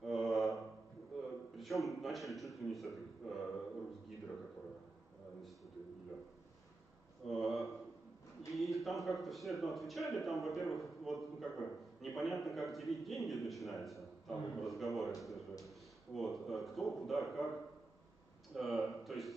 Э, э, Причем начали чуть ли не с этой э, Русгидро, которая э, институт ее. И там как-то все ну, отвечали, там, во-первых, вот, ну, как бы, непонятно, как делить деньги начинается, там Мгм. разговоры даже, вот, кто, куда, как, то есть,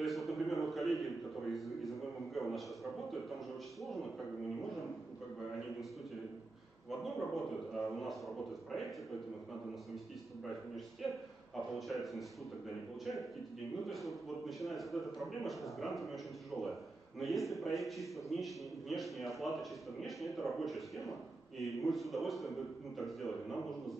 то есть, вот, например, вот коллеги, которые из, из ММГ у нас сейчас работают, там же очень сложно, как бы мы не можем, ну, как бы они в институте в одном работают, а у нас работают в проекте, поэтому их надо на совместительство брать в университет, а получается институт получаем какие-то деньги. Ну, то есть вот, вот начинается вот эта проблема, что с грантами очень тяжелая. Но если проект чисто внешний, внешний, оплата чисто внешняя, это рабочая схема, и мы с удовольствием бы ну, так сделали. Нам нужно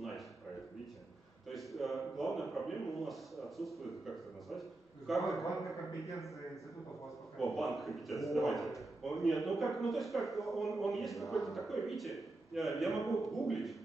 знать про это, видите. То есть э, главная проблема у нас отсутствует, как это назвать? Как- Банк, банка компетенции института у вас пока О, банк компетенции, давайте. Он, нет, ну как, ну то есть как, он, он есть какой-то такой, видите, я, я могу гуглить,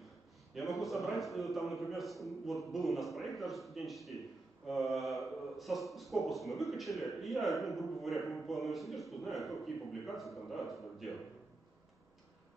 я могу собрать, э, там, например, вот был у нас проект даже студенческий, э, со Скопус мы выкачали, и я, ну, грубо говоря, по по Новосибирску знаю, кто какие публикации там, да, типа, делал.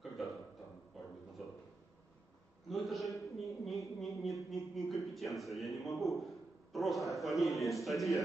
Когда-то, там, пару лет назад. Но это же не, не, не, не, не компетенция, я не могу просто фамилии, узкий статья.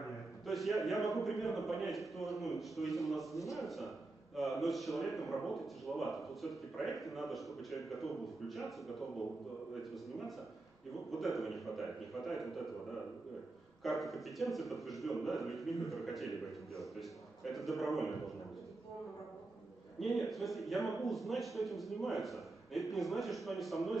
То есть я, я могу примерно понять, кто, ну, что этим у нас занимаются, э, но с человеком работать тяжеловато. Тут все-таки проекты надо, чтобы человек готов был включаться, готов был э, этим заниматься. И вот, вот этого не хватает. Не хватает вот этого, да, э, карты компетенции подтвержден, да, людьми, которые хотели бы этим делать. То есть это добровольно должно быть. Не, нет, в смысле, я могу узнать, что этим занимаются. Это не значит, что они со мной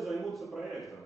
займутся проектом.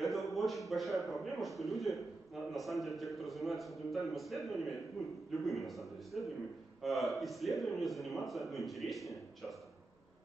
Это очень большая проблема, что люди, на, самом деле, те, которые занимаются фундаментальными исследованиями, ну, любыми, на самом деле, исследованиями, э, исследованиями заниматься, ну, интереснее часто.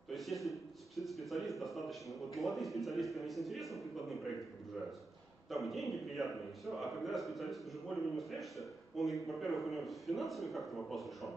То есть, если спе- специалист достаточно, вот молодые специалисты, они с интересом в прикладные проекты погружаются, там и деньги приятные, и все, а когда специалист уже более-менее устоявшийся, он, во-первых, у него с финансами как-то вопрос решен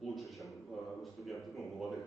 лучше, чем э, у студентов, ну, молодых.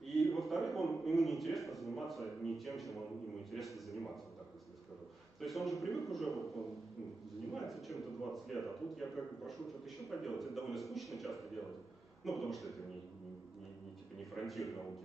И, во-вторых, он, ему неинтересно заниматься не тем, чем он, ему интересно заниматься, вот так если я скажу. То есть он же привык уже, вот он ну, занимается чем-то 20 лет, а тут я как бы прошу что-то еще поделать. Это довольно скучно часто делать. Ну, потому что это не, не, не, не, типа, не фронтир науки.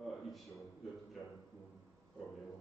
А, и все. Это прям ну, проблема.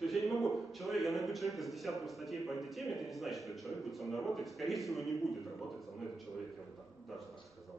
То есть я не могу, человек, я найду человека с десятком статей по этой теме, это не значит, что этот человек будет со мной работать. Скорее всего, не будет работать со мной этот человек, я бы так, даже так сказал.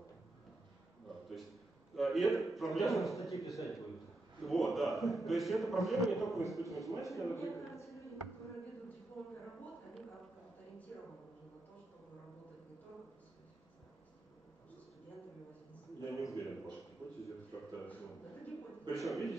Да, то есть, а, и это проблема... Проблема статьи писать будет. Вот, да. То есть это проблема не только в институте математики, она Мне кажется, люди, которые ведут дипломные работы, они как-то ориентированы уже на то, чтобы работать не только по своей специальности, но там со студентами возиться. Я не уверен в вашей гипотезе, это как-то... ну, Это гипотеза.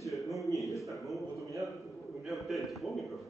Видите, ну не, есть так, ну вот у меня, у меня пять дипломников,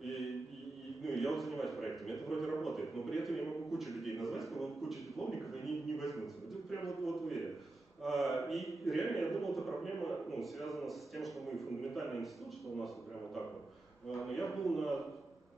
и, и, ну, я вот занимаюсь проектами, это вроде работает, но при этом я могу кучу людей назвать, кого кучу дипломников, и они не возьмутся. Это прям вот, вот уверен. А, и реально я думал, эта проблема ну, связана с тем, что мы фундаментальный институт, что у нас вот прямо вот так вот. А, я был на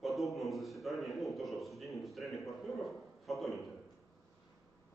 подобном заседании, ну, тоже обсуждении индустриальных партнеров в фотонике.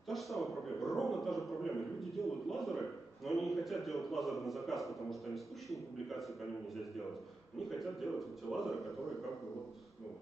Та же самая проблема, ровно та же проблема. Люди делают лазеры, но они не хотят делать лазеры на заказ, потому что они скучные, публикации по ним нельзя сделать. Они хотят делать вот те лазеры, которые как бы вот, ну,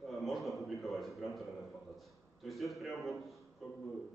э, можно опубликовать, и гранты на. То есть это прям вот как бы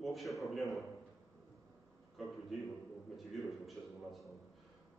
общая проблема, как людей вот, мотивировать вообще заниматься наукой.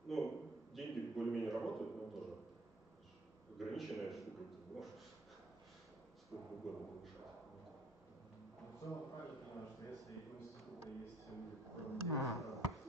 Ну, деньги более-менее работают, но тоже ограниченная штука, ты можешь сколько угодно повышать. В целом правильно понимаю, что если у института есть люди, которым интересно,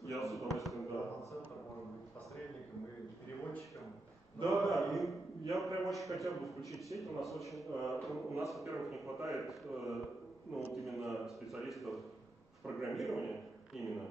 Я с удовольствием, да. центр может быть посредником и переводчиком. Да, да, и я прям очень хотел бы включить сеть. У нас очень, э, у нас, во-первых, не хватает, э, ну, вот именно специалистов в программировании именно.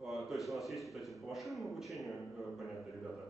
А, то есть у нас есть вот эти по машинному обучению, э, понятно, ребята.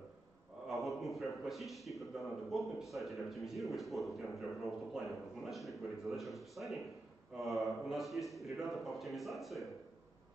А вот, ну, прям классический, когда надо код написать или оптимизировать код, вот я, например, про автоплане, вот мы начали говорить, задача расписаний. У нас есть ребята по оптимизации,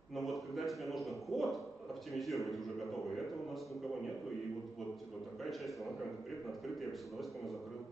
но вот когда тебе нужно код оптимизировать уже готовый, этого у нас никого нету, и вот, вот, вот такая часть, она прям конкретно открытая, я бы с удовольствием закрыл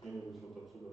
где-нибудь вот отсюда.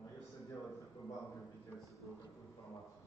Но если делать такой банк компетенции, то какую информацию,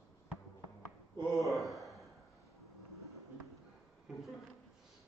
Ой.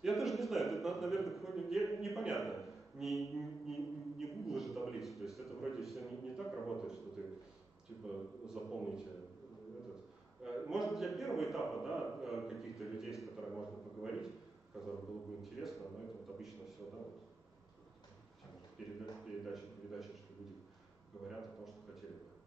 Я даже не знаю, это, надо, наверное, какой-нибудь, непонятно. Не, не, не, гугла же таблицу, то есть это вроде все не, не так работает, что ты, типа, заполните Может, для первого этапа, да, э, каких-то людей, с которыми можно поговорить, которым было бы интересно, но это вот обычно все, да, вот, передача, передача, передача, что люди говорят о том, что хотели бы.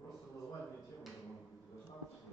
Просто название темы может быть достаточно.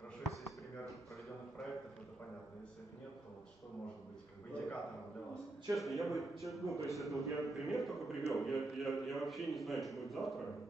Хорошо, если есть пример проведенных проектов, это понятно. Если нет, то вот что может быть как бы индикатором для вас? Честно, я бы, ну, то есть это вот я пример только привел, я, я, я вообще не знаю, что будет завтра,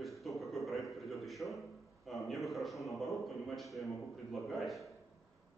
то есть кто, какой проект придет еще. А, мне бы хорошо наоборот понимать, что я могу предлагать.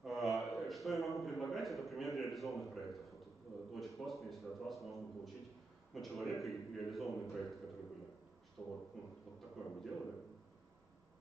А, что я могу предлагать, это пример реализованных проектов. Вот, э, очень классно, если от вас можно получить ну, человека и реализованные проекты, которые были. Что вот, ну, вот такое мы делали.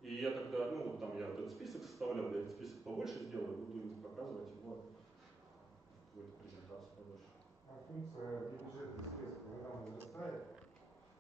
И я тогда, ну, вот там я вот этот список составлял, я этот список побольше сделаю, буду показывать его в какой-то презентации побольше. А функция бюджетных средств программы возрастает?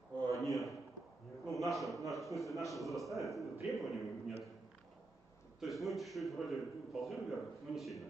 А, Нет? Ну, наша, наша, в смысле, наша возрастает, требований нет. То есть мы чуть-чуть вроде ну, ползем вверх, но не сильно.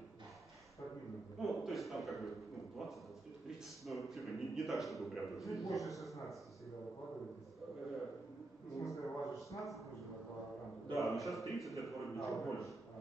Ну, то есть там как бы ну, 20, 25, 30, ну, типа не, не так, чтобы прям... Чуть больше 16 всегда выкладываетесь. Э, В смысле, у вас же 16 нужно по? Да, но сейчас 30 это вроде А, ничего вот. больше. А.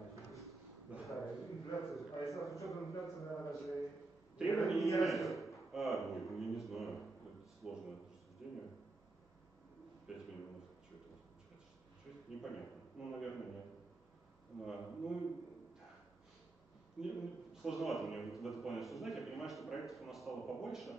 Да. Да, инфляция. А если с учетом инфляции, наверное, даже Требования не растет. А, ой, ну я не знаю, это сложное рассуждение. 5 миллионов, что это получается? Шесть? Непонятно. Ну, нет. А, ну, не- сложновато мне в, этом плане рассуждать. Я понимаю, что проектов у нас стало побольше,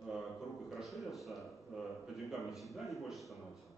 э, круг их расширился, э, по деньгам не всегда они больше становятся.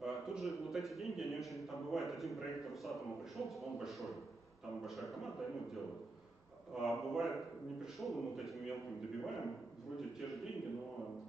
А Тут же вот эти деньги, они очень, там бывает один проект Росатома пришел, типа он большой, там большая команда, они вот делают. А бывает, не пришел, мы вот этими мелкими добиваем, вроде те же деньги, но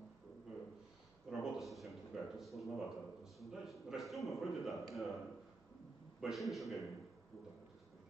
работа совсем другая, тут сложновато рассуждать. Растем мы вроде да, э, большими шагами, вот так вот я скажу.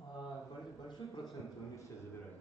А бо- большой процент университет забирает?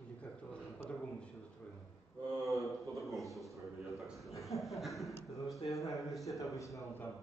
Или как-то по-другому все устроено? Э, По-другому все устроили, я так скажу. Потому что я знаю, университет обычно он там,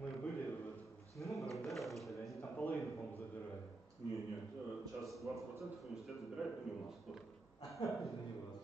мы были вот, с Минумером, да, работали, они там половину, по-моему, забирали. Не, нет, э, сейчас 20% университет забирает, но не у нас. Вот. Не у вас.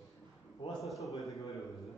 У вас особая договоренность, да?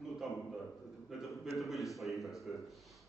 Ну там, да, это, это, были свои, так сказать,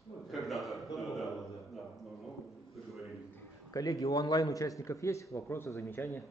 Ну, когда-то. да, было, да, да. да, но, но договорились. Коллеги, у онлайн участников есть вопросы, замечания?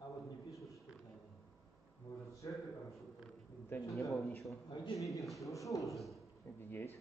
А вот не пишут что-то они. Может, в чате там что-то? Да Что не там? было ничего. А где Мединский? Ушел уже? Есть.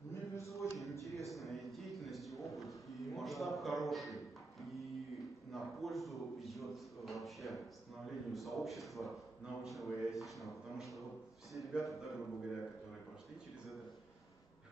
Ну, Мне кажется, очень интересная и деятельность, и опыт, и масштаб хороший, и на пользу идет э, вообще становлению сообщества научного и айтишного, потому что вот все ребята, да, грубо говоря, которые прошли через это,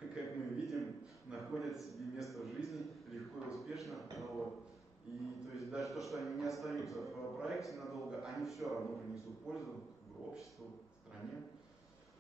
как мы видим, находят себе место в жизни легко и успешно. Вот. И то есть даже то, что они не остаются в проекте надолго, они все равно принесут пользу как бы, обществу, стране.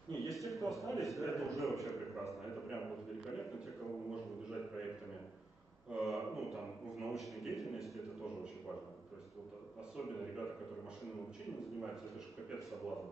Не, есть те, кто остались, это уже вообще прекрасно, это прям вот великолепно, те, кого мы можем удержать проектами, э, ну там в научной деятельности, это тоже очень важно. То есть вот особенно ребята, которые машинным обучением занимаются, это же капец соблазн.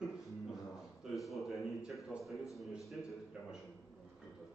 То есть вот, и они, те, кто остаются в университете, это прям очень э, круто.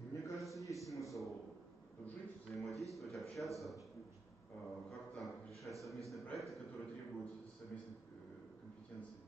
Мне кажется, есть смысл дружить, взаимодействовать, общаться, э, как-то решать совместные проекты, которые требуют совместных э, компетенций.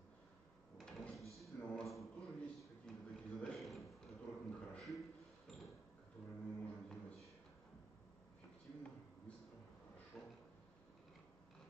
Вот, Потому что действительно у нас тут тоже есть какие-то такие задачи, в которых мы хороши, которые мы можем делать эффективно, быстро, хорошо.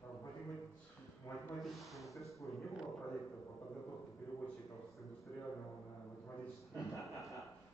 А в математи- в математической мастерской не было проекта по подготовке переводчиков с индустриального на математический?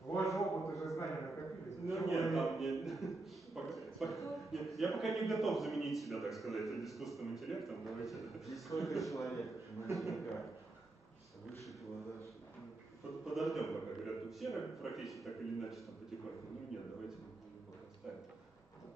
У вас же опыт уже знания накопились. Ну Почему нет, вы- там не, пока- пока- нет, я пока не готов заменить себя, так сказать, искусственным интеллектом, давайте. Не столько человек, наверняка, выше пилотаж. Под- Подождем пока, говорят, тут все профессии так или иначе там потекают. Ну нет, давайте мы пока оставим.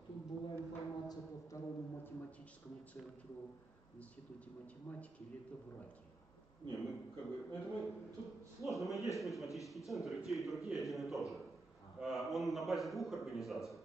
Тут была информация по второму математическому центру в Институте математики, или это враки? Не, мы как бы, это мы, тут сложно, мы есть математический центр, и те, и другие один и тот же. А, Он на базе двух организаций,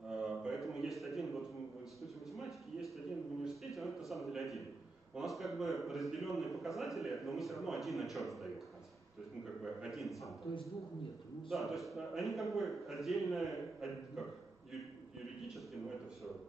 А, поэтому есть один вот в Институте математики, есть один в университете, но это на самом деле один. У нас как бы разделенные показатели, но мы все равно один отчет сдаем. То есть мы как бы один А, центр. то есть двух нет. Ну, Да, то есть а, они как бы отдельные, од- как юридически, но это все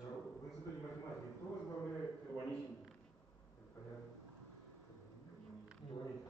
Э, В институте математики кто возглавляет? Ванихин. Понятно. Ну, Говорите.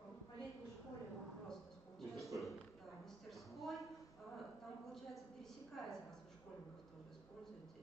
По летней школе вопрос. то есть Мастерской. получается- Да, мастерской. А, Там, получается, пересекается, раз вы школьников тоже используете.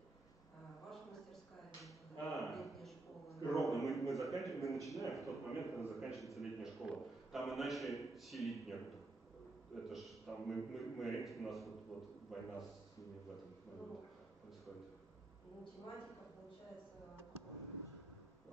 А, Ваша мастерская или А. летняя школа. Ровно, мы, мы заканчиваем, мы начинаем в тот момент, когда заканчивается летняя школа. Там иначе селить некуда. Это ж там мы, мы, мы ориентируем, у нас вот, вот война с ними в этом момент происходит. Математика, получается,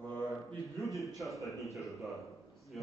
А, И люди часто одни и те же, да. Я,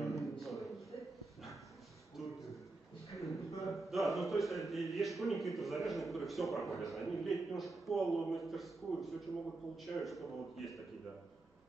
да? ну то есть э, есть школьники, которые заряженные, которые все проходят. Они летнюю школу, мастерскую, все, что могут, получают, чтобы вот есть такие, да.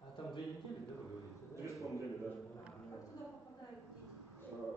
А там две недели, да, вы говорите? да? Две с половиной недели, да. А как туда попадают дети? Э,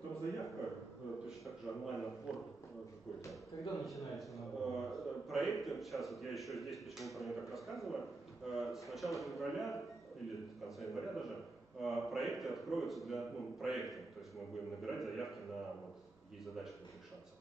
Там заявка, э, точно так же онлайн-отбор э, какой-то. Когда начинается набор? Э, Проекты, сейчас вот я еще здесь почему про них так рассказываю, э, с начала февраля или с конца января даже, э, проекты откроются для, ну, проекты, то есть мы будем набирать заявки на, вот, есть задача будет решаться.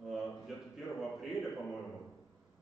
Э, Где-то 1 апреля, по-моему,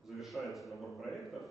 завершается набор проектов,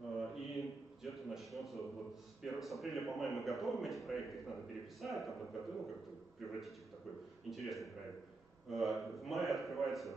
э, и где-то начнется, вот с, 1, с апреля по май мы готовим эти проекты, их надо переписать, там, подготовить, ну, как-то превратить их в такой интересный проект. В мае открывается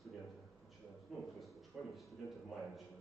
студенты, начинают, ну, в смысле, школьники, студенты в мае начинают.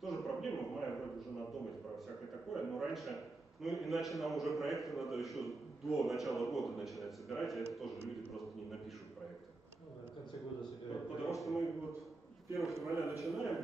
Тоже проблема, в мае вроде уже надо думать про всякое такое, но раньше, ну, иначе нам уже проекты надо еще до начала года начинать собирать, а это тоже люди просто не напишут проекты. Ну, в конце года Вот собирают. Потому что мы вот 1 февраля начинаем,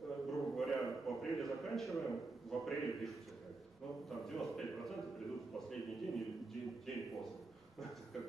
э, грубо говоря, в апреле заканчиваем, в апреле пишут все проекты. Ну, там 95% придут в последний день или день, день после.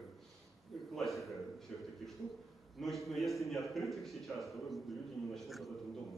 Это классика всех таких штук. Но, но если не открыть их сейчас, то люди не начнут об этом думать.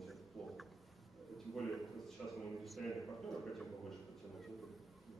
Тем более, сейчас мы индустриальных партнеров хотим побольше подтянуть, это ну,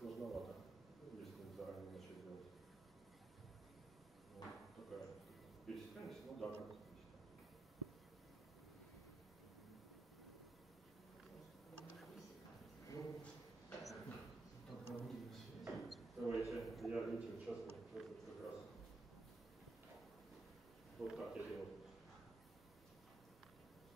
сложновато,